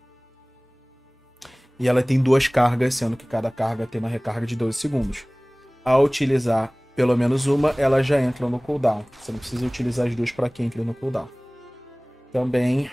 E ela tem duas cargas, sendo que cada carga tem uma recarga de 12 segundos. Ao utilizar pelo menos uma, ela já entra no cooldown. Você não precisa utilizar as duas para que entre no cooldown. Também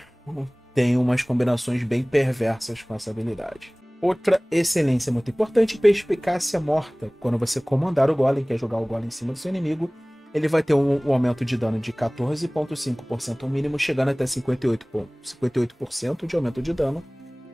tem umas combinações bem perversas com essa habilidade. Outra excelência muito importante, perspicácia morta. Quando você comandar o golem, quer jogar o golem em cima do seu inimigo, ele vai ter um, um aumento de dano de 14,5% ao mínimo, chegando até 58%, 58 de aumento de dano,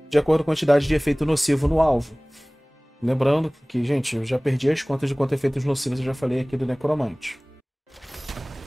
de acordo com a quantidade de efeito nocivo no alvo. Lembrando que, gente, eu já perdi as contas de quanto efeitos nocivos eu já falei aqui do Necromante.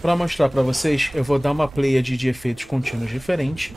Para mostrar para vocês, eu vou dar uma play de efeitos contínuos diferentes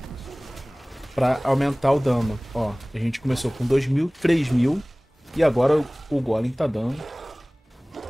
para aumentar o dano. Ó, a gente começou com 2.000, 3.000 e agora o Golem tá dando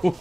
uh,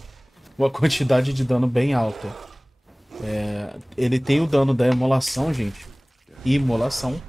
uma quantidade de dano bem alta. É, ele tem o dano da emolação, gente. Imolação.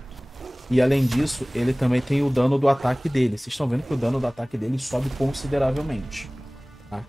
E além disso, ele também tem o dano do ataque dele. Vocês estão vendo que o dano do ataque dele sobe consideravelmente. Tá?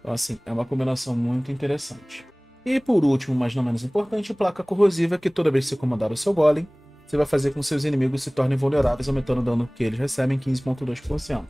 Então, assim, é uma combinação muito interessante. E por último, mas não menos importante, placa corrosiva, que toda vez que você comandar o seu golem, você vai fazer com que seus inimigos se tornem vulneráveis, aumentando o dano que eles recebem em 15,2%.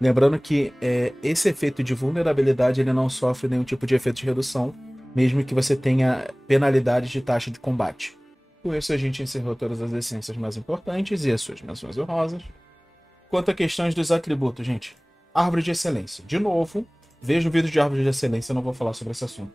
Lembrando que é, esse efeito de vulnerabilidade ele não sofre nenhum tipo de efeito de redução, mesmo que você tenha penalidades de taxa de combate. Com isso, a gente encerrou todas as essências mais importantes e as suas menções honrosas. Quanto a questões dos atributos, gente. Árvore de excelência. De novo, veja o vídeo de árvore de excelência, eu não vou falar sobre esse assunto.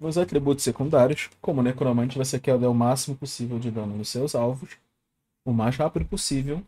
Nos atributos secundários, como necromante, você quer dar o máximo possível de dano nos seus alvos, o mais rápido possível,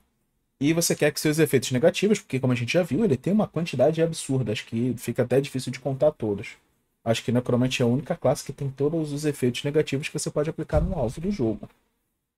e você quer que seus efeitos negativos, porque como a gente já viu, ele tem uma quantidade absurda, acho que fica até difícil de contar todos. Acho que necromante é a única classe que tem todos os efeitos negativos que você pode aplicar no alvo do jogo.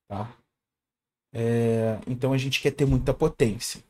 Tá? É... Então a gente quer ter muita potência.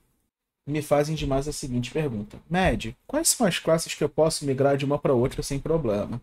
Me fazem demais a seguinte pergunta: Med, quais são as classes que eu posso migrar de uma para outra sem problema?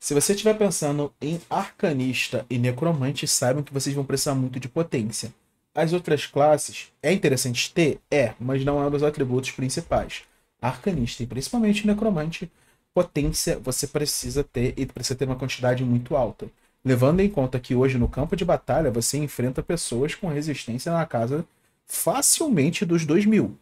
Se você estiver pensando em arcanista e necromante, saibam que vocês vão precisar muito de potência. As outras classes é interessante ter? É, mas não é um dos atributos principais. Arcanista e principalmente necromante, potência você precisa ter e precisa ter uma quantidade muito alta. Levando em conta que hoje no campo de batalha você enfrenta pessoas com resistência na casa facilmente dos 2000,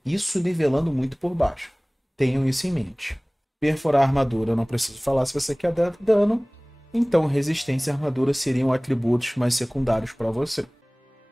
isso nivelando muito por baixo. Tenham isso em mente. Perfurar a armadura, não preciso falar se você quer dar dano. Então, resistência e armadura seriam atributos mais secundários para você.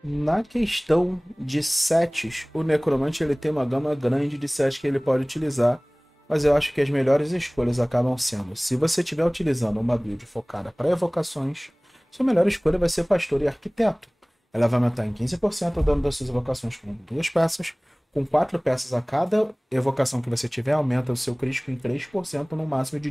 Na questão de sets, o Necromante ele tem uma gama grande de sets que ele pode utilizar, mas eu acho que as melhores escolhas acabam sendo, se você estiver utilizando uma build focada para evocações, sua melhor escolha vai ser Pastor e Arquiteto. Ela vai aumentar em 15% o dano das suas evocações com duas peças, com quatro peças a cada evocação que você tiver, aumenta o seu crítico em 3%, no máximo de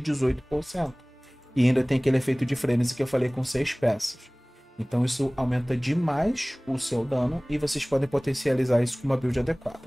18%. E ainda tem aquele efeito de frenesi que eu falei com seis peças. Então isso aumenta demais o seu dano e vocês podem potencializar isso com uma build adequada.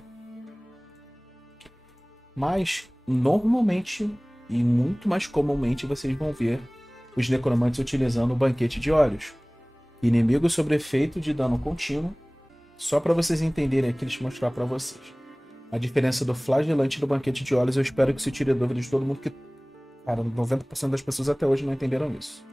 Mas, normalmente, e muito mais comumente, vocês vão ver os necromantes utilizando o banquete de olhos. Inimigo sobre efeito de dano contínuo só para vocês entenderem aqui, deixa eu mostrar para vocês. A diferença do flagelante e do banquete de olhos, eu espero que isso tire dúvidas de todo mundo que, cara, 90% das pessoas até hoje não entenderam isso.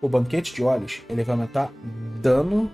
O banquete de olhos, ele vai aumentar dano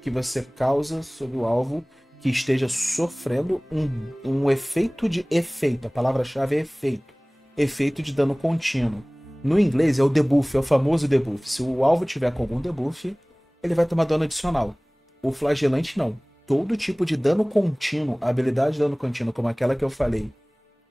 que você causa sobre o alvo que esteja sofrendo um, um efeito de efeito. A palavra-chave é efeito. Efeito de dano contínuo. No inglês é o debuff, é o famoso debuff. Se o alvo tiver com algum debuff, ele vai tomar dano adicional. O flagelante não. Todo tipo de dano contínuo, habilidade de dano contínuo, como aquela que eu falei,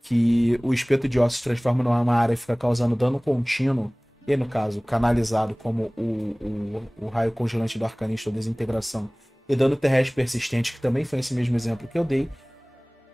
que o espeto de ossos transforma numa área e fica causando dano contínuo, e no caso, canalizado como o, o, o raio congelante do arcanista ou desintegração, e dano terrestre persistente, que também foi esse mesmo exemplo que eu dei,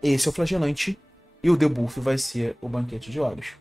esse é o flagelante, e o debuff vai ser o banquete de olhos.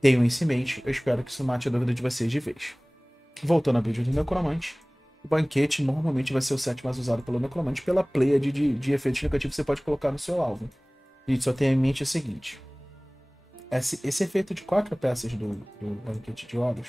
Tenham em mente, eu espero que isso mate a dúvida de vocês de vez. Voltando ao vídeo do Necromante, o banquete normalmente vai ser o set mais usado pelo necromante pela pleia de, de, de efeitos negativos que você pode colocar no seu alvo. E só tenha em mente o seguinte: esse, esse efeito de quatro peças do, do banquete de olhos,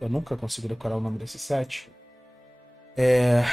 eu nunca consigo decorar o nome desse set. É,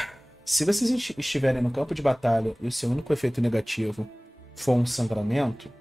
se vocês estiverem no campo de batalha e o seu único efeito negativo for um sangramento,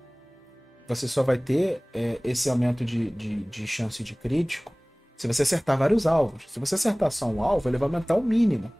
você só vai ter é, esse aumento de, de, de chance de crítico se você acertar vários alvos. Se você acertar só um alvo, ele vai aumentar o mínimo.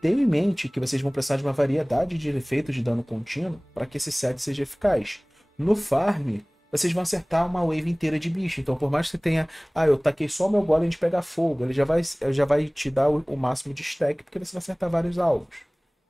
Tenha em mente que vocês vão precisar de uma variedade de efeitos de dano contínuo para que esse set seja eficaz. No farm, vocês vão acertar uma wave inteira de bicho. Então, por mais que você tenha, ah, eu taquei só o meu golem de pegar fogo, ele já vai, já vai te dar o, o máximo de stack, porque você vai acertar vários alvos,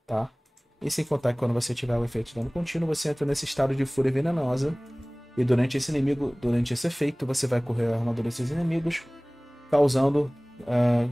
tá? E sem contar que quando você tiver o efeito de dano contínuo, você entra nesse estado de fúria venenosa. E durante esse inimigo, durante esse efeito, você vai correr a armadura desses inimigos, causando uh,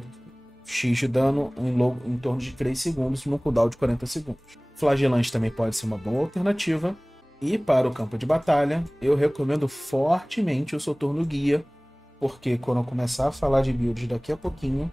X de dano em, logo, em torno de 3 segundos, num cooldown de 40 segundos. Flagelante também pode ser uma boa alternativa. E para o campo de batalha, eu recomendo fortemente o Soturno Guia, porque quando eu começar a falar de builds daqui a pouquinho,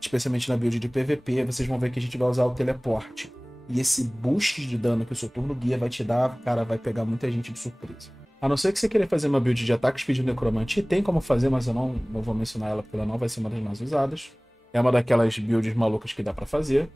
especialmente na build de PVP, vocês vão ver que a gente vai usar o teleporte. E esse boost de dano que o Soturno Guia vai te dar, cara, vai pegar muita gente de surpresa. A não ser que você queira fazer uma build de ataque speed necromante, tem como fazer, mas eu não, não vou mencionar ela porque ela não vai ser uma das mais usadas. É uma daquelas builds malucas que dá para fazer.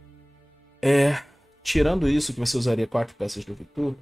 É, tirando isso, que você usaria quatro peças do Vitur,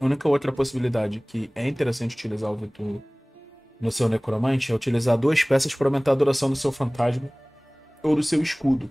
a única outra possibilidade que é interessante utilizar o Vitur no seu necromante é utilizar duas peças para aumentar a duração do seu fantasma ou do seu escudo.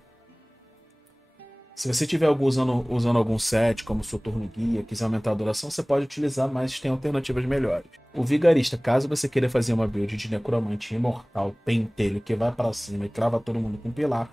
Se você estiver usando, usando algum set, como Soturno Guia, quiser aumentar a duração, você pode utilizar, mas tem alternativas melhores. O Vigarista, caso você queira fazer uma build de necromante imortal, pentelho, que vai para cima e trava todo mundo com pilar,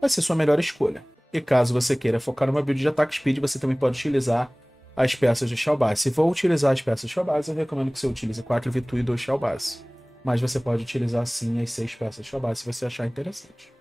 vai ser sua melhor escolha. E caso você queira focar numa build de ataque speed, você também pode utilizar as peças de Shalbaz. Se for utilizar as peças de Shalbaz, eu recomendo que você utilize 4 Vitu e 2 Shalbaz mas você pode utilizar sim as seis peças de base se você achar interessante.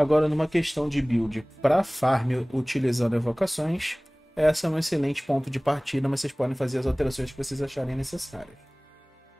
Agora, numa questão de build para farm utilizando evocações, essa é um excelente ponto de partida, mas vocês podem fazer as alterações que vocês acharem necessárias.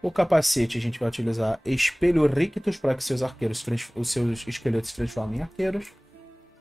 O capacete a gente vai utilizar espelho rictus para que seus arqueiros, os seus esqueletos se transformem em arqueiros.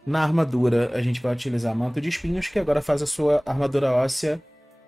Na armadura a gente vai utilizar manto de espinhos, que agora faz a sua armadura óssea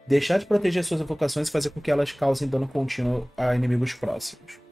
deixar de proteger suas evocações e fazer com que elas causem dano contínuo a inimigos próximos.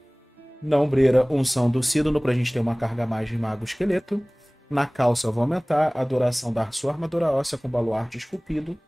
Na ombreira, unção do sídono, pra gente ter uma carga mais de mago esqueleto. Na calça, eu vou aumentar a duração da sua armadura óssea com baluarte esculpido.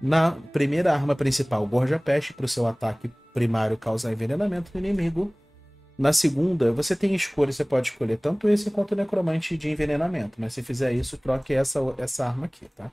Na primeira arma principal, Gorja Peste, para o seu ataque primário causar envenenamento no inimigo. Na segunda, você tem escolha, você pode escolher tanto esse quanto o necromante de envenenamento, mas se fizer isso, troque essa, essa arma aqui, tá?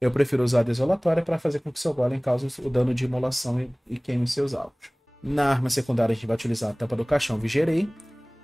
Eu prefiro usar a desolatória para fazer com que seu golem cause o dano de imolação e, e queime seus alvos. Na arma secundária a gente vai utilizar a tampa do caixão Vigerei,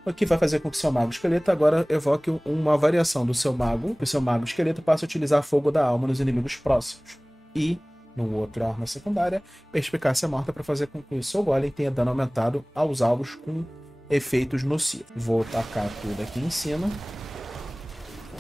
o que vai fazer com que seu mago esqueleto agora evoque uma variação do seu mago, que o seu mago esqueleto passe a utilizar fogo da alma nos inimigos próximos. E, no outro arma secundária, perspicácia morta para fazer com que o seu golem tenha dano aumentado aos alvos com efeitos nocivos. Vou tacar tudo aqui em cima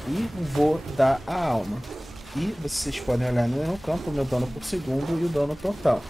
e vou dar a alma. E vocês podem olhar no campo meu dano por segundo e o dano total.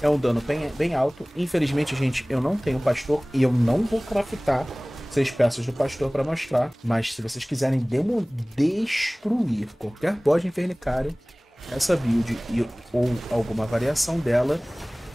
É um dano bem, bem alto. Infelizmente, gente, eu não tenho pastor e eu não vou craftar seis peças do pastor para mostrar. Mas se vocês quiserem demo destruir qualquer boss infernicário, essa build e, ou alguma variação dela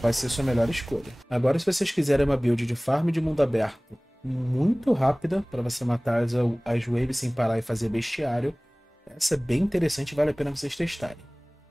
vai ser sua melhor escolha. Agora, se vocês quiserem uma build de farm de mundo aberto muito rápida para você matar as, as waves sem parar e fazer bestiário, essa é bem interessante e vale a pena vocês testarem.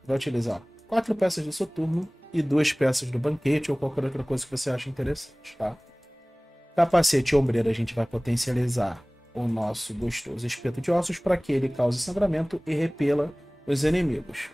Vai utilizar quatro peças de Soturno e duas peças do banquete ou qualquer outra coisa que você acha interessante, tá? Capacete e ombreira a gente vai potencializar o nosso gostoso espeto de ossos para que ele cause sangramento e repela os inimigos.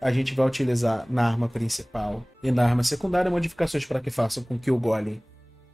A gente vai utilizar na arma principal e na arma secundária modificações para que façam com que o golem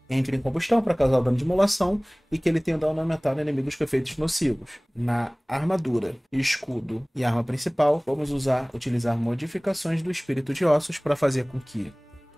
entre em combustão para causar dano de imolação e que ele tenha dano aumentado em inimigos com efeitos nocivos. Na armadura, escudo e arma principal, vamos usar utilizar modificações do espírito de ossos para fazer com que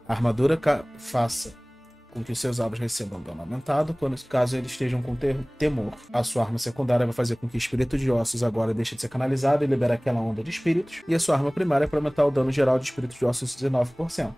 a armadura faça com que os seus alvos recebam dano aumentado, quando, caso eles estejam com temor. A sua arma secundária vai fazer com que o espírito de ossos agora deixe de ser canalizado e libere aquela onda de espíritos. E a sua arma primária para aumentar o dano geral de espírito de ossos 19%.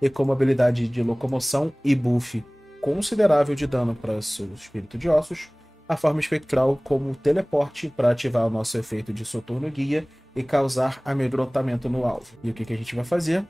E como habilidade de locomoção e buff considerável de dano para seu espírito de ossos, a forma espectral como teleporte para ativar o nosso efeito de Soturno Guia e causar amedrontamento no alvo. E o que, que a gente vai fazer?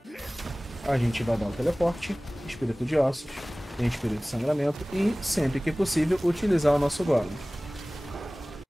A gente vai dar o teleporte, espírito de ossos, tem espírito de sangramento e, sempre que possível, utilizar o nosso golem.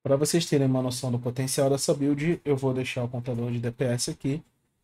Para vocês terem uma noção do potencial dessa build, eu vou deixar o contador de DPS aqui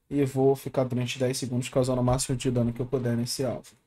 e vou ficar durante 10 segundos causando o máximo de dano que eu puder nesse alvo.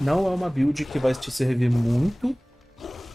Não é uma build que vai te servir muito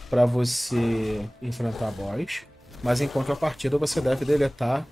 para você enfrentar boss, mas em contrapartida você deve deletar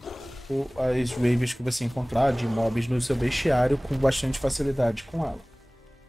as waves que você encontrar de mobs no seu bestiário com bastante facilidade com ela.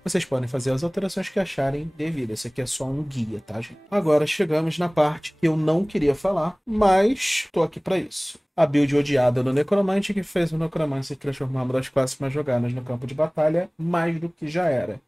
Vocês podem fazer as alterações que acharem devido. Esse aqui é só um guia, tá, gente? Agora chegamos na parte que eu não queria falar, mas tô aqui para isso. A build odiada do Necromante que fez o Necromante se transformar uma das classes mais jogadas no campo de batalha, mais do que já era.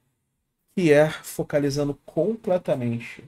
Que é focalizando completamente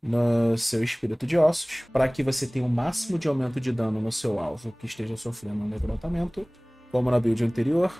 no seu espírito de ossos, para que você tenha o máximo de aumento de dano no seu alvo que esteja sofrendo um necrotamento, como na build anterior,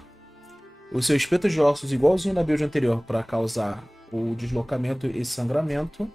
o seu espeto de ossos igualzinho na build anterior para causar o deslocamento e sangramento.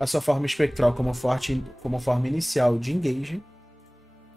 A sua forma espectral como, forte, como forma inicial de engage.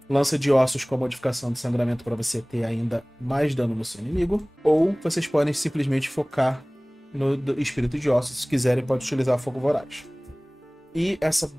Lança de ossos com modificação de sangramento para você ter ainda mais dano no seu inimigo. Ou vocês podem simplesmente focar no espírito de ossos. Se quiserem, pode utilizar fogo voraz. E essa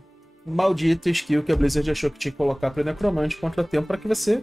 maldita skill que a Blizzard achou que tinha que colocar para necromante contra tempo para que você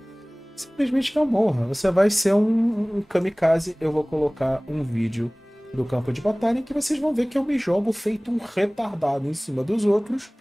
simplesmente não morra. Você vai ser um, um kamikaze. Eu vou colocar um vídeo do campo de batalha em que vocês vão ver que eu me jogo feito um retardado em cima dos outros.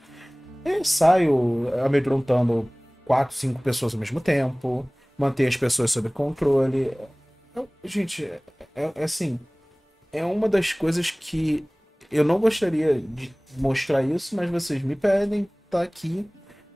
E saio amedrontando quatro, cinco pessoas ao mesmo tempo, manter as pessoas sob controle. Eu, gente, é, é, é, assim, é uma das coisas que eu não gostaria de mostrar isso, mas vocês me pedem, tá aqui.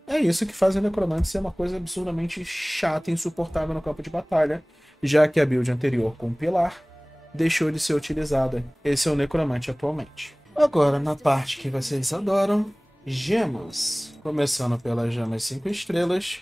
É isso que faz o Necromante ser uma coisa absurdamente chata e insuportável no campo de batalha, já que a build anterior com Pilar deixou de ser utilizada. Esse é o Necromante atualmente. Agora, na parte que vocês adoram, gemas. Começando pelas gemas 5 estrelas.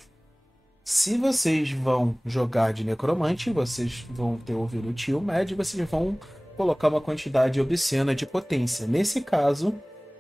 Se vocês vão jogar de Necromante, vocês vão ter ouvido o tio Med, vocês vão colocar uma quantidade obscena de potência. Nesse caso,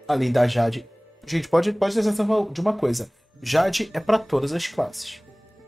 além da Jade... Gente, pode, pode ter certeza de uma coisa Jade é para todas as classes.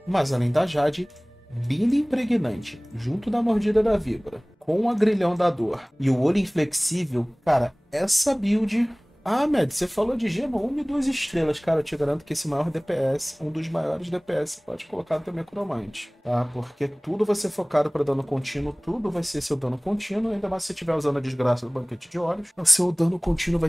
Mas além da Jade, Billy Impregnante, junto da mordida da víbora, com o agrilhão da dor e o olho inflexível, cara, essa build ah, Med, você falou de gema, uma e duas estrelas. Cara, eu te garanto que esse maior DPS, um dos maiores DPS, pode colocar no teu necromante, tá? Porque tudo vai ser focado para dano contínuo, tudo vai ser seu dano contínuo, ainda mais se você estiver usando a desgraça do banquete de olhos. O seu dano contínuo vai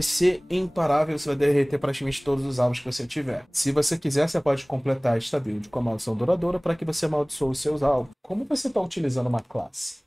ser imparável, você vai derreter praticamente todos os alvos que você tiver. Se você quiser, você pode completar esta build com a maldição duradoura para que você amaldiçoe os seus alvos. Como você está utilizando uma classe?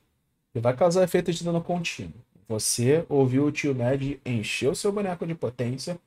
Que vai causar efeitos de dano contínuo você ouviu o tio Ned encher o seu boneco de potência.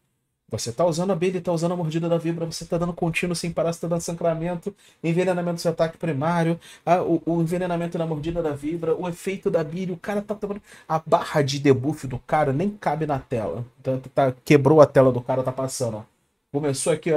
Você tá usando a Billy, tá usando a mordida da vibra, você tá dando contínuo sem parar, você tá dando sangramento, envenenamento do seu ataque primário, a, o, o, envenenamento na mordida da vibra, o efeito da Billy, o cara tá tomando. A barra de debuff do cara nem cabe na tela. Tá, tá, quebrou a tela do cara, tá passando, ó. Começou aqui,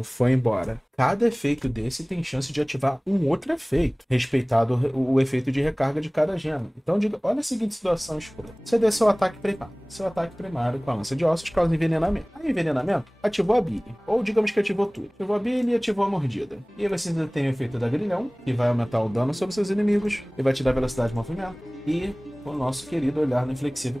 foi embora. Cada efeito desse tem chance de ativar um outro efeito, respeitado o efeito de recarga de cada gema. Então, diga, olha a seguinte situação escura. Você deu seu ataque primário. Seu ataque primário com a lança de ossos causa envenenamento. Aí, envenenamento ativou a Billy. Ou digamos que ativou tudo. Ativou a Billy e ativou a mordida. E aí você ainda tem o efeito da grilhão, que vai aumentar o dano sobre seus inimigos e vai te dar velocidade de movimento. E o nosso querido olhar no inflexível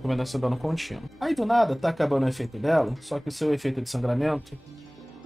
que vai seu dano contínuo. Aí do nada, tá acabando o efeito dela, só que o seu efeito de sangramento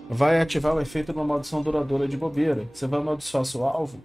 vai ativar o efeito de uma maldição duradoura de bobeira. Você vai amaldiçoar seu alvo,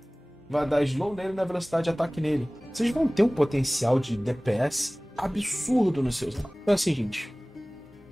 vai dar slow nele na velocidade de ataque nele. Vocês vão ter um potencial de DPS absurdo nos seus. Então assim, gente.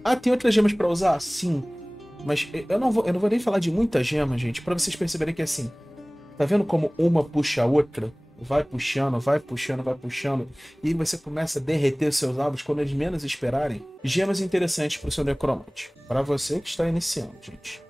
Ah, tem outras gemas para usar? Sim. Mas eu não, vou, eu não vou nem falar de muitas gemas, gente, para vocês perceberem que assim. Tá vendo como uma puxa a outra? Vai puxando, vai puxando, vai puxando, e você começa a derreter seus alvos quando eles menos esperarem. Gemas interessantes para o seu necromante. Para você que está iniciando, gente.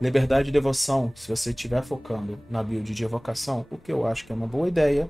Liberdade e devoção, se você estiver focando na build de evocação, o que eu acho que é uma boa ideia,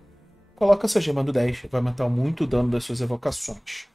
coloca sua gema do 10, vai aumentar muito o dano das suas evocações.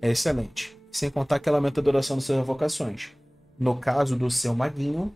É excelente. Sem contar que ela aumenta a duração das suas evocações. No caso do seu maguinho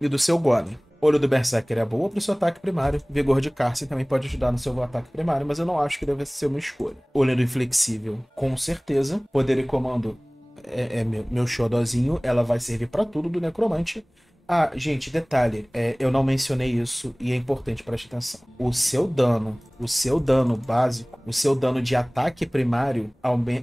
e do seu golem. Olho do Berserker é boa para o seu ataque primário. Vigor de Carce também pode ajudar no seu ataque primário, mas eu não acho que deve ser uma escolha. Olho do Inflexível, com certeza. Poder e comando é, é meu, meu xodozinho. Ela vai servir para tudo do Necromante. Ah, gente, detalhe, é, eu não mencionei isso e é importante prestar atenção. O seu dano, o seu dano básico, o seu dano de ataque primário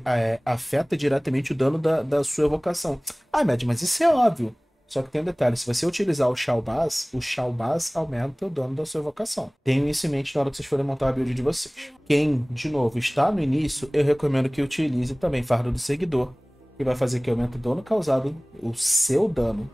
é, afeta diretamente o dano da, da sua evocação. Ah, Mad, mas isso é óbvio. Só que tem um detalhe, se você utilizar o Shalbaz, o Shalbaz aumenta o dano da sua evocação. Tenham isso em mente na hora que vocês forem montar a build de vocês. Quem, de novo, está no início, eu recomendo que utilize também Fardo do Seguidor, que vai fazer que aumente o dano causado, o seu dano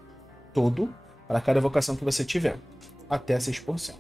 todo, para cada evocação que você tiver. até 6%.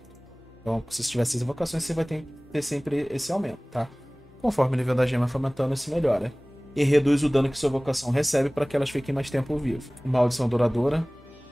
Então, se você tiver 6 invocações, você vai ter, ter sempre esse aumento, tá? Conforme o nível da gema for aumentando, isso melhora. E reduz o dano que sua invocação recebe para que elas fiquem mais tempo vivas. Maldição Douradora,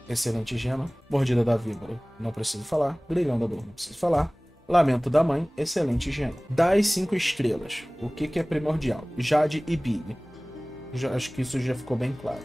excelente gema. Mordida da Víbora, não preciso falar. Brilhão da Dor, não preciso falar. Lamento da Mãe, excelente gema. Das 5 estrelas, o que, que é primordial? Jade e Big. Já, acho que isso já ficou bem claro.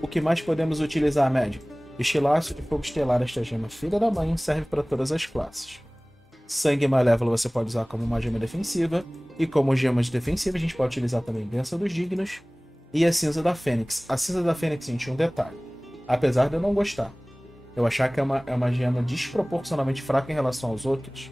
O que mais podemos utilizar, médio? Estilaço de fogo estelar, esta gema filha da mãe, serve para todas as classes. Sangue malévolo você pode usar como uma gema defensiva, e como gemas defensivas a gente pode utilizar também Benção dos Dignos e a Cinza da Fênix. A Cinza da Fênix, gente, um detalhe. Apesar de eu não gostar, eu achar que é uma, é uma gema desproporcionalmente fraca em relação aos outros,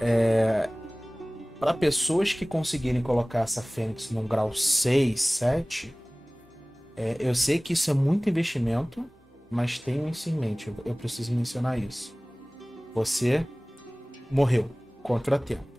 é... para pessoas que conseguirem colocar essa Fênix num grau 6, 7, é, eu sei que isso é muito investimento, mas tenham isso em mente, eu preciso mencionar isso. Você morreu contra tempo.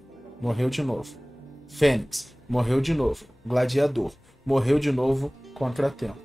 Morreu de novo. Fênix, morreu de novo. Gladiador, morreu de novo contra tempo.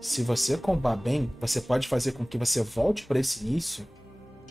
Se você combar bem, você pode fazer com que você volte para esse início.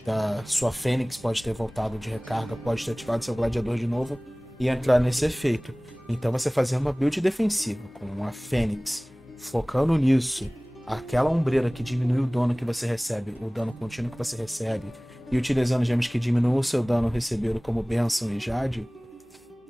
Da sua Fênix pode ter voltado de recarga, pode ter ativado seu gladiador de novo e entrar nesse efeito. Então você fazer uma build defensiva com a Fênix focando nisso, aquela ombreira que diminui o dano que você recebe, o dano contínuo que você recebe, e utilizando gemas que diminuam o seu dano recebido como Benção e Jade,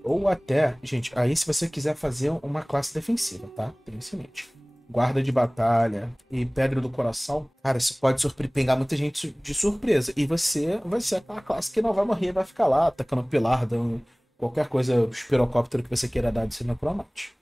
ou até, gente, aí se você quiser fazer uma classe defensiva, tá? Tenha isso em mente. Guarda de batalha e pedra do coração, cara, isso pode pegar muita gente de surpresa. E você vai ser aquela classe que não vai morrer, vai ficar lá atacando pilar, dando qualquer coisa, espirocóptero que você queira dar de ser necromante.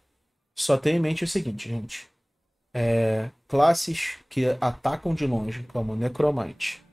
Só tenha em mente o seguinte, gente é, classes que atacam de longe, como Necromante,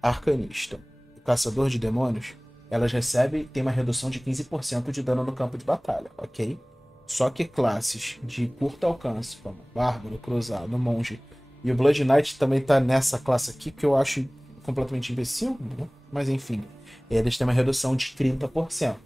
Arcanista Caçador de Demônios, elas recebem tem uma redução de 15% de dano no campo de batalha, ok? Só que classes de curto alcance, como Bárbaro, Cruzado, Monge e o Blood Knight também está nessa classe aqui, que eu acho completamente imbecil, né? mas enfim, eles têm uma redução de 30%.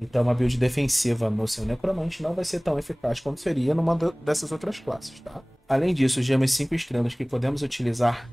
Então, uma build defensiva no seu necromante não vai ser tão eficaz quanto seria numa dessas outras classes, tá? Além disso, gemas 5 estrelas que podemos utilizar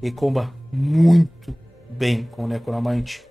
e comba muito bem com o necromante.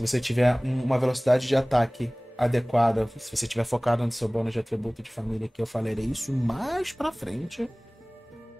Se você tiver uma velocidade de ataque adequada, se você estiver focado no seu bônus de atributo de família, que eu falarei isso mais pra frente.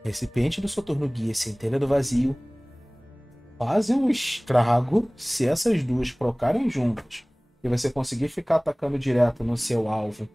Recipiente do Soturno Guia, Centelha do Vazio, fazem um estrago se essas duas procarem juntas e você conseguir ficar atacando direto no seu alvo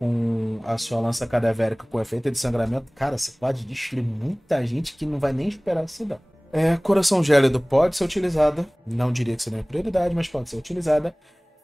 com a sua lança cadavérica com efeito de sangramento, cara, você pode destruir muita gente que não vai nem esperar se dar. É, coração gélido pode ser utilizada, não diria que seria uma prioridade, mas pode ser utilizada.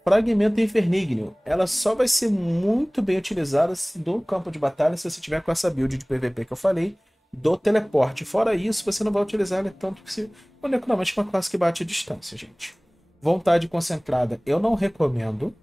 Fragmento Infernígneo, ela só vai ser muito bem utilizada do campo de batalha se você tiver com essa build de PVP que eu falei, do teleporte. Fora isso, você não vai utilizar ela tanto que se... O Necromante é uma classe que bate a distância, gente. Vontade concentrada, eu não recomendo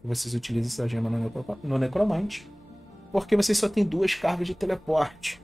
que vocês utilizem essa gema no, necromante, porque vocês só tem duas cargas de teleporte.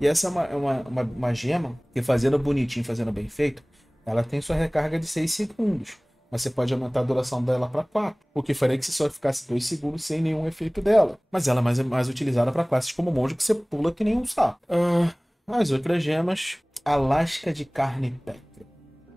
E essa é uma, é uma, uma, uma gema que, fazendo bonitinho, fazendo bem feito, ela tem sua recarga de 6 segundos. Mas você pode aumentar a duração dela para 4, o que faria que você só ficasse 2 segundos sem nenhum efeito dela. Mas ela é mais, mais utilizada para classes como monge, que você pula que nem um sapo. Uh, as outras gemas, Alaska de carne pé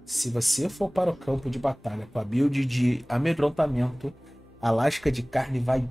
se você for para o campo de batalha com a build de amedrontamento, a lasca de carne vai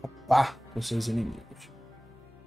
rapar com seus inimigos.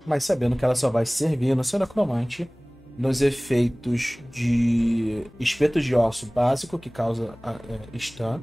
Mas sabendo que ela só vai servir no seu necromante nos efeitos de espeto de osso básico, que causa é, stun,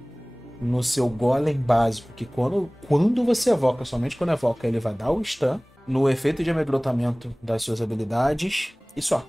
no seu golem básico, que quando, quando você evoca, somente quando evoca, ele vai dar o stun, no efeito de amedrontamento das suas habilidades, e só.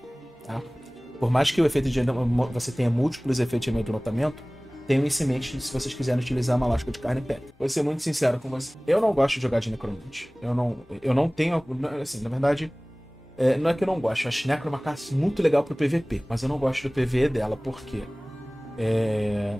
Tá? Por mais que o efeito de você tenha múltiplos efeitos de amedrontamento, tenham em mente se vocês quiserem utilizar uma lasca de carne pé. Vou ser muito sincero com você. Eu não gosto de jogar de necromante. Eu não, eu não tenho. Assim, na verdade, é, não é que eu não gosto. Eu acho Necro uma classe muito legal pro PVP, mas eu não gosto do PVE dela, porque. É,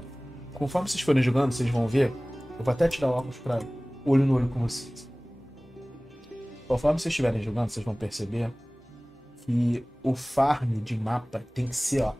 conforme vocês forem jogando, vocês vão ver. Eu vou até tirar o óculos pra olho no olho com vocês. Conforme vocês estiverem jogando, vocês vão perceber que o farm de mapa tem que ser, ó.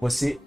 Você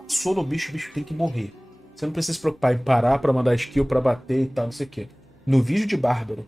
passou no bicho, o bicho tem que morrer. Você não precisa se preocupar em parar para mandar skill para bater e tal, não sei o quê. No vídeo de Bárbaro,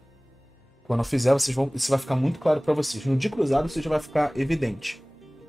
quando eu fizer, vocês vão, isso vai ficar muito claro para vocês. No de cruzado, isso já vai ficar evidente.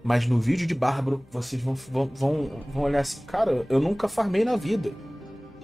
Mas no vídeo de Bárbaro, vocês vão, vão, vão, olhar assim, cara, eu nunca farmei na vida.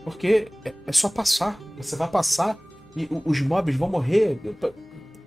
Porque é, é só passar. Você vai passar e os mobs vão morrer.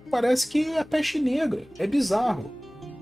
Parece que é peste negra. É bizarro.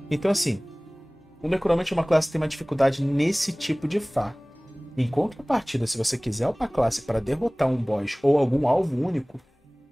Então, assim, o Necromante é uma classe que tem uma dificuldade nesse tipo de far. Em contrapartida, se você quiser uma classe para derrotar um boss ou algum alvo único,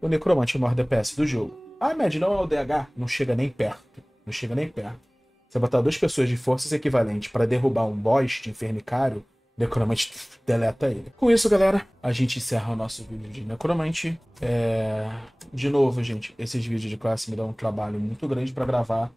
o Necromante é o maior DPS do jogo. Ah, Mad, não é o DH? Não chega nem perto. Não chega nem perto. Você botar duas pessoas de forças equivalentes para derrubar um boss de Infernicário, Necromante deleta ele. Com isso, galera, a gente encerra o nosso vídeo de Necromante. É... De novo, gente, esses vídeos de classe me dão um trabalho muito grande para gravar.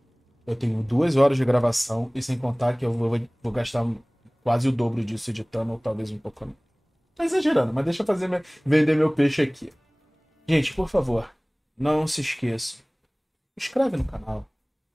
Eu tenho duas horas de gravação e sem contar que eu vou, vou gastar quase o dobro disso editando, ou talvez um pouco. Tô exagerando, mas deixa eu fazer minha... vender meu peixe aqui. Gente, por favor, não se esqueça. Inscreve no canal,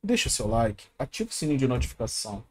deixa seu like, ativa o sininho de notificação.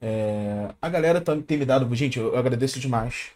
É... A galera tá, tem me dado. Gente, eu agradeço demais.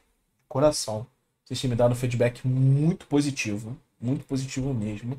Coração. Vocês têm me dado um feedback muito positivo. Muito positivo mesmo.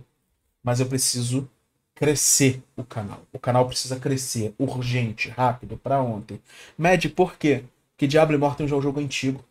Mas eu preciso crescer o canal. O canal precisa crescer, urgente, rápido, para ontem. Med, por quê? Que Diablo Immortal é um jogo antigo.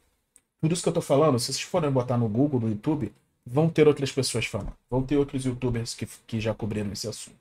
Tudo isso que eu tô falando, se vocês forem botar no Google, no YouTube, vão ter outras pessoas falando. Vão ter outros youtubers que, que já cobriram esse assunto.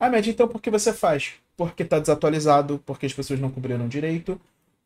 Ah, Med, então por que você faz? Porque tá desatualizado, porque as pessoas não cobriram direito,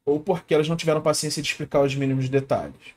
ou porque elas não tiveram paciência de explicar os mínimos detalhes.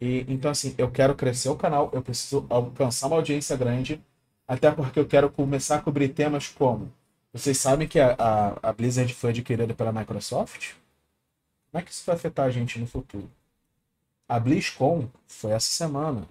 E, então, assim, eu quero crescer o canal, eu preciso alcançar uma audiência grande até porque eu quero começar a cobrir temas como. Vocês sabem que a, a, a Blizzard foi adquirida pela Microsoft? Como é que isso vai afetar a gente no futuro? A BlizzCon foi essa semana.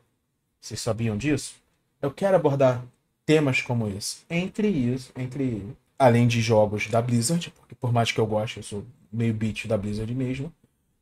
Vocês sabiam disso? Eu quero abordar temas como esse. Entre isso, entre além de jogos da Blizzard, porque por mais que eu goste, eu sou meio beat da Blizzard mesmo,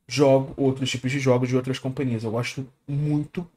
jogo outros tipos de jogos de outras companhias. Eu gosto muito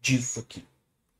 disso aqui.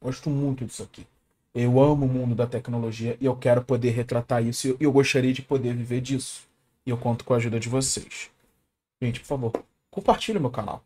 Gosto muito disso aqui. Eu amo o mundo da tecnologia e eu quero poder retratar isso e eu gostaria de poder viver disso. E eu conto com a ajuda de vocês. Gente, por favor, compartilhe meu canal.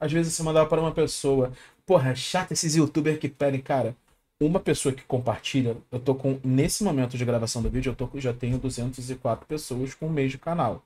Às vezes você mandar para uma pessoa, porra, é chato esses youtubers que pedem, cara. Uma pessoa que compartilha, eu tô com, nesse momento de gravação do vídeo, eu tô, já tenho 204 pessoas com o mês de canal.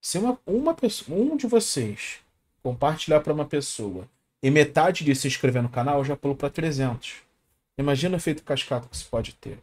Se uma, uma pessoa, um de vocês compartilhar para uma pessoa e metade disso se inscrever no canal, eu já pulo para 300. Imagina o efeito cascata que isso pode ter.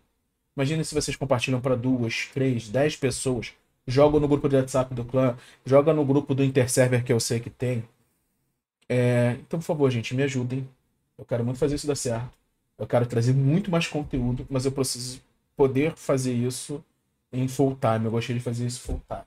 Imagina se vocês compartilham para duas, três, dez pessoas. Jogam no grupo de WhatsApp do clã. Joga no grupo do Interserver que eu sei que tem. É... Então, por favor, gente, me ajudem. Eu quero muito fazer isso dar certo. Eu quero trazer muito mais conteúdo, mas eu preciso poder fazer isso em full time. Eu gostaria de fazer isso full time.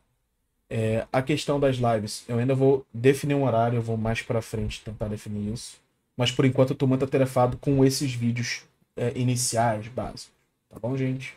É, a questão das lives, eu ainda vou definir um horário, eu vou mais para frente tentar definir isso. Mas por enquanto eu tô muito atarefado com esses vídeos é, iniciais, básicos. Tá bom, gente?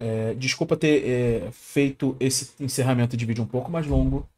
É, desculpa ter é, feito esse encerramento de vídeo um pouco mais longo,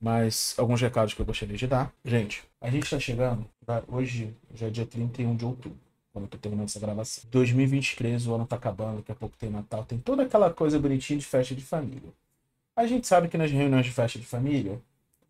mas alguns recados que eu gostaria de dar. Gente, a gente está chegando, hoje já é dia 31 de outubro, quando eu tô terminando essa gravação. 2023, o ano tá acabando, daqui a pouco tem Natal, tem toda aquela coisa bonitinha de festa de família. A gente sabe que nas reuniões de festa de família,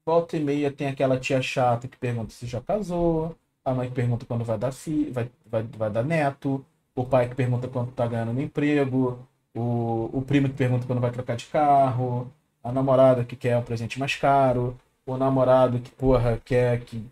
volta e meia tem aquela tia chata que pergunta se já casou, a mãe que pergunta quando vai dar fi, vai, vai, vai dar neto, o pai que pergunta quando tá ganhando no emprego, o, o primo que pergunta quando vai trocar de carro, a namorada que quer um presente mais caro, o namorado que, porra, quer que,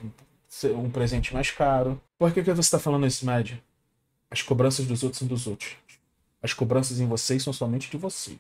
um presente mais caro. Por que, que você está falando isso, médio? As cobranças dos outros são dos outros. As cobranças em vocês são somente de vocês.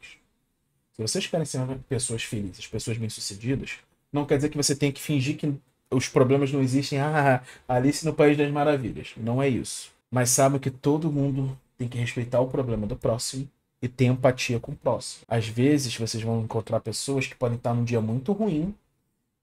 Se vocês querem ser pessoas felizes, pessoas bem-sucedidas, não quer dizer que você tem que fingir que os problemas não existem, ah, Alice no País das Maravilhas. Não é isso. Mas sabe que todo mundo tem que respeitar o problema do próximo e ter empatia com o próximo. Às vezes vocês vão encontrar pessoas que podem estar num dia muito ruim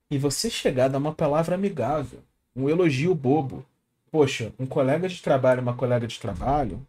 e você chegar a dar uma palavra amigável, um elogio bobo. Poxa, um colega de trabalho, uma colega de trabalho,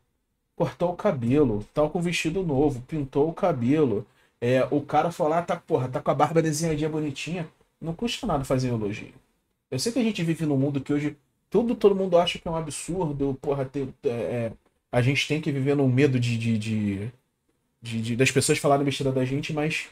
cortou o cabelo, tá com vestido novo, pintou o cabelo. É, o cara falar, ah, tá, porra, tá com a barba desenhadinha bonitinha. Não custa nada fazer elogio. Eu sei que a gente vive num mundo que hoje tudo todo mundo acha que é um absurdo, porra, ter, é, é, a gente tem que viver no medo de, de, de, de, das pessoas falarem besteira da gente, mas,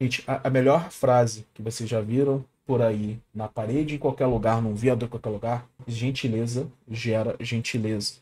gente, a, a, melhor frase que vocês já viram por aí, na parede, em qualquer lugar, num viaduto, em qualquer lugar, gentileza gera gentileza.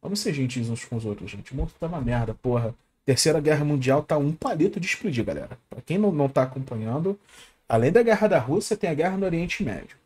Vamos ser gentis uns com os outros, gente. O mundo tá uma merda, porra. Terceira Guerra Mundial tá um palito de explodir, galera. Para quem não, não tá acompanhando, além da Guerra da Rússia, tem a Guerra no Oriente Médio.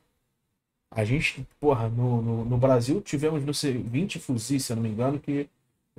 A gente, porra, no, no, no Brasil tivemos, não sei, 20 fuzis, se eu não me engano, que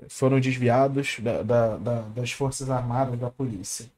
foram desviados da, da, da, das Forças Armadas da polícia.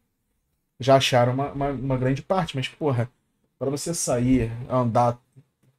Já acharam uma, uma, uma grande parte, mas, porra, para você sair, andar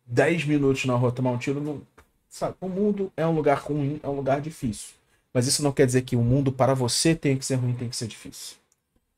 10 minutos na rua, tomar um tiro, não, sabe, o mundo é um lugar ruim, é um lugar difícil. Mas isso não quer dizer que o mundo para você tem que ser ruim, tem que ser difícil.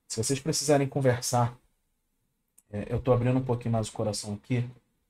Se vocês precisarem conversar, é, eu estou abrindo um pouquinho mais o coração aqui,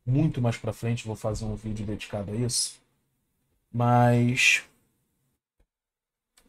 muito mais para frente vou fazer um vídeo dedicado a isso. Mas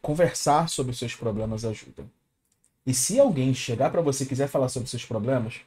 conversar sobre seus problemas ajuda. E se alguém chegar para você e quiser falar sobre seus problemas,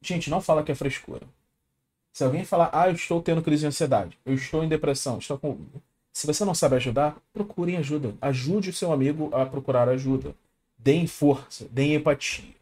gente, não fala que é frescura. Se alguém falar, ah, eu estou tendo crise de ansiedade, eu estou em depressão, estou com se você não sabe ajudar, procurem ajuda. Ajude o seu amigo a procurar ajuda. Deem força, deem empatia.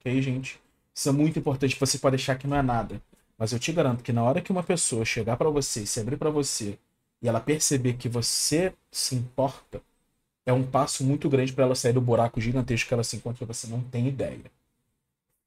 Ok, gente? Isso é muito importante. Você pode achar que não é nada. Mas eu te garanto que na hora que uma pessoa chegar para você e se abrir para você e ela perceber que você se importa, é um passo muito grande para ela sair do buraco gigantesco que ela se encontra que você não tem ideia.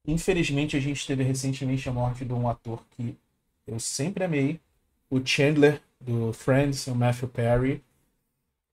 Infelizmente, a gente teve recentemente a morte de um ator que eu sempre amei, o Chandler do Friends, o Matthew Perry.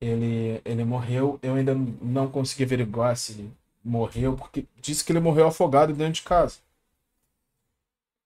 Ele, ele morreu. Eu ainda não consegui averiguar se ele morreu, porque disse que ele morreu afogado dentro de casa.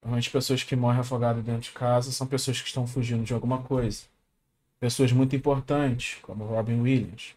Normalmente, pessoas que morrem afogadas dentro de casa são pessoas que estão fugindo de alguma coisa. Pessoas muito importantes, como Robin Williams.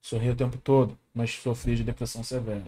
Sorriu o tempo todo, mas sofreu de depressão severa.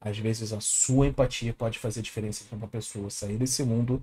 Às vezes, a sua empatia pode fazer diferença para uma pessoa sair desse mundo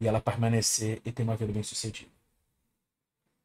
e ela permanecer e ter uma vida bem sucedida.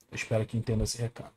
Eu espero que entenda esse recado.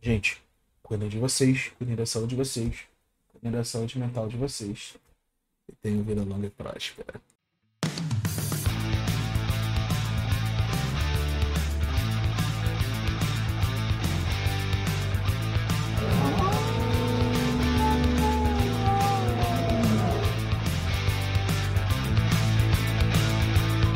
Gente, cuidem de vocês, cuidem da saúde de vocês, cuidem da saúde mental de vocês. E tenham vida longa e próspera.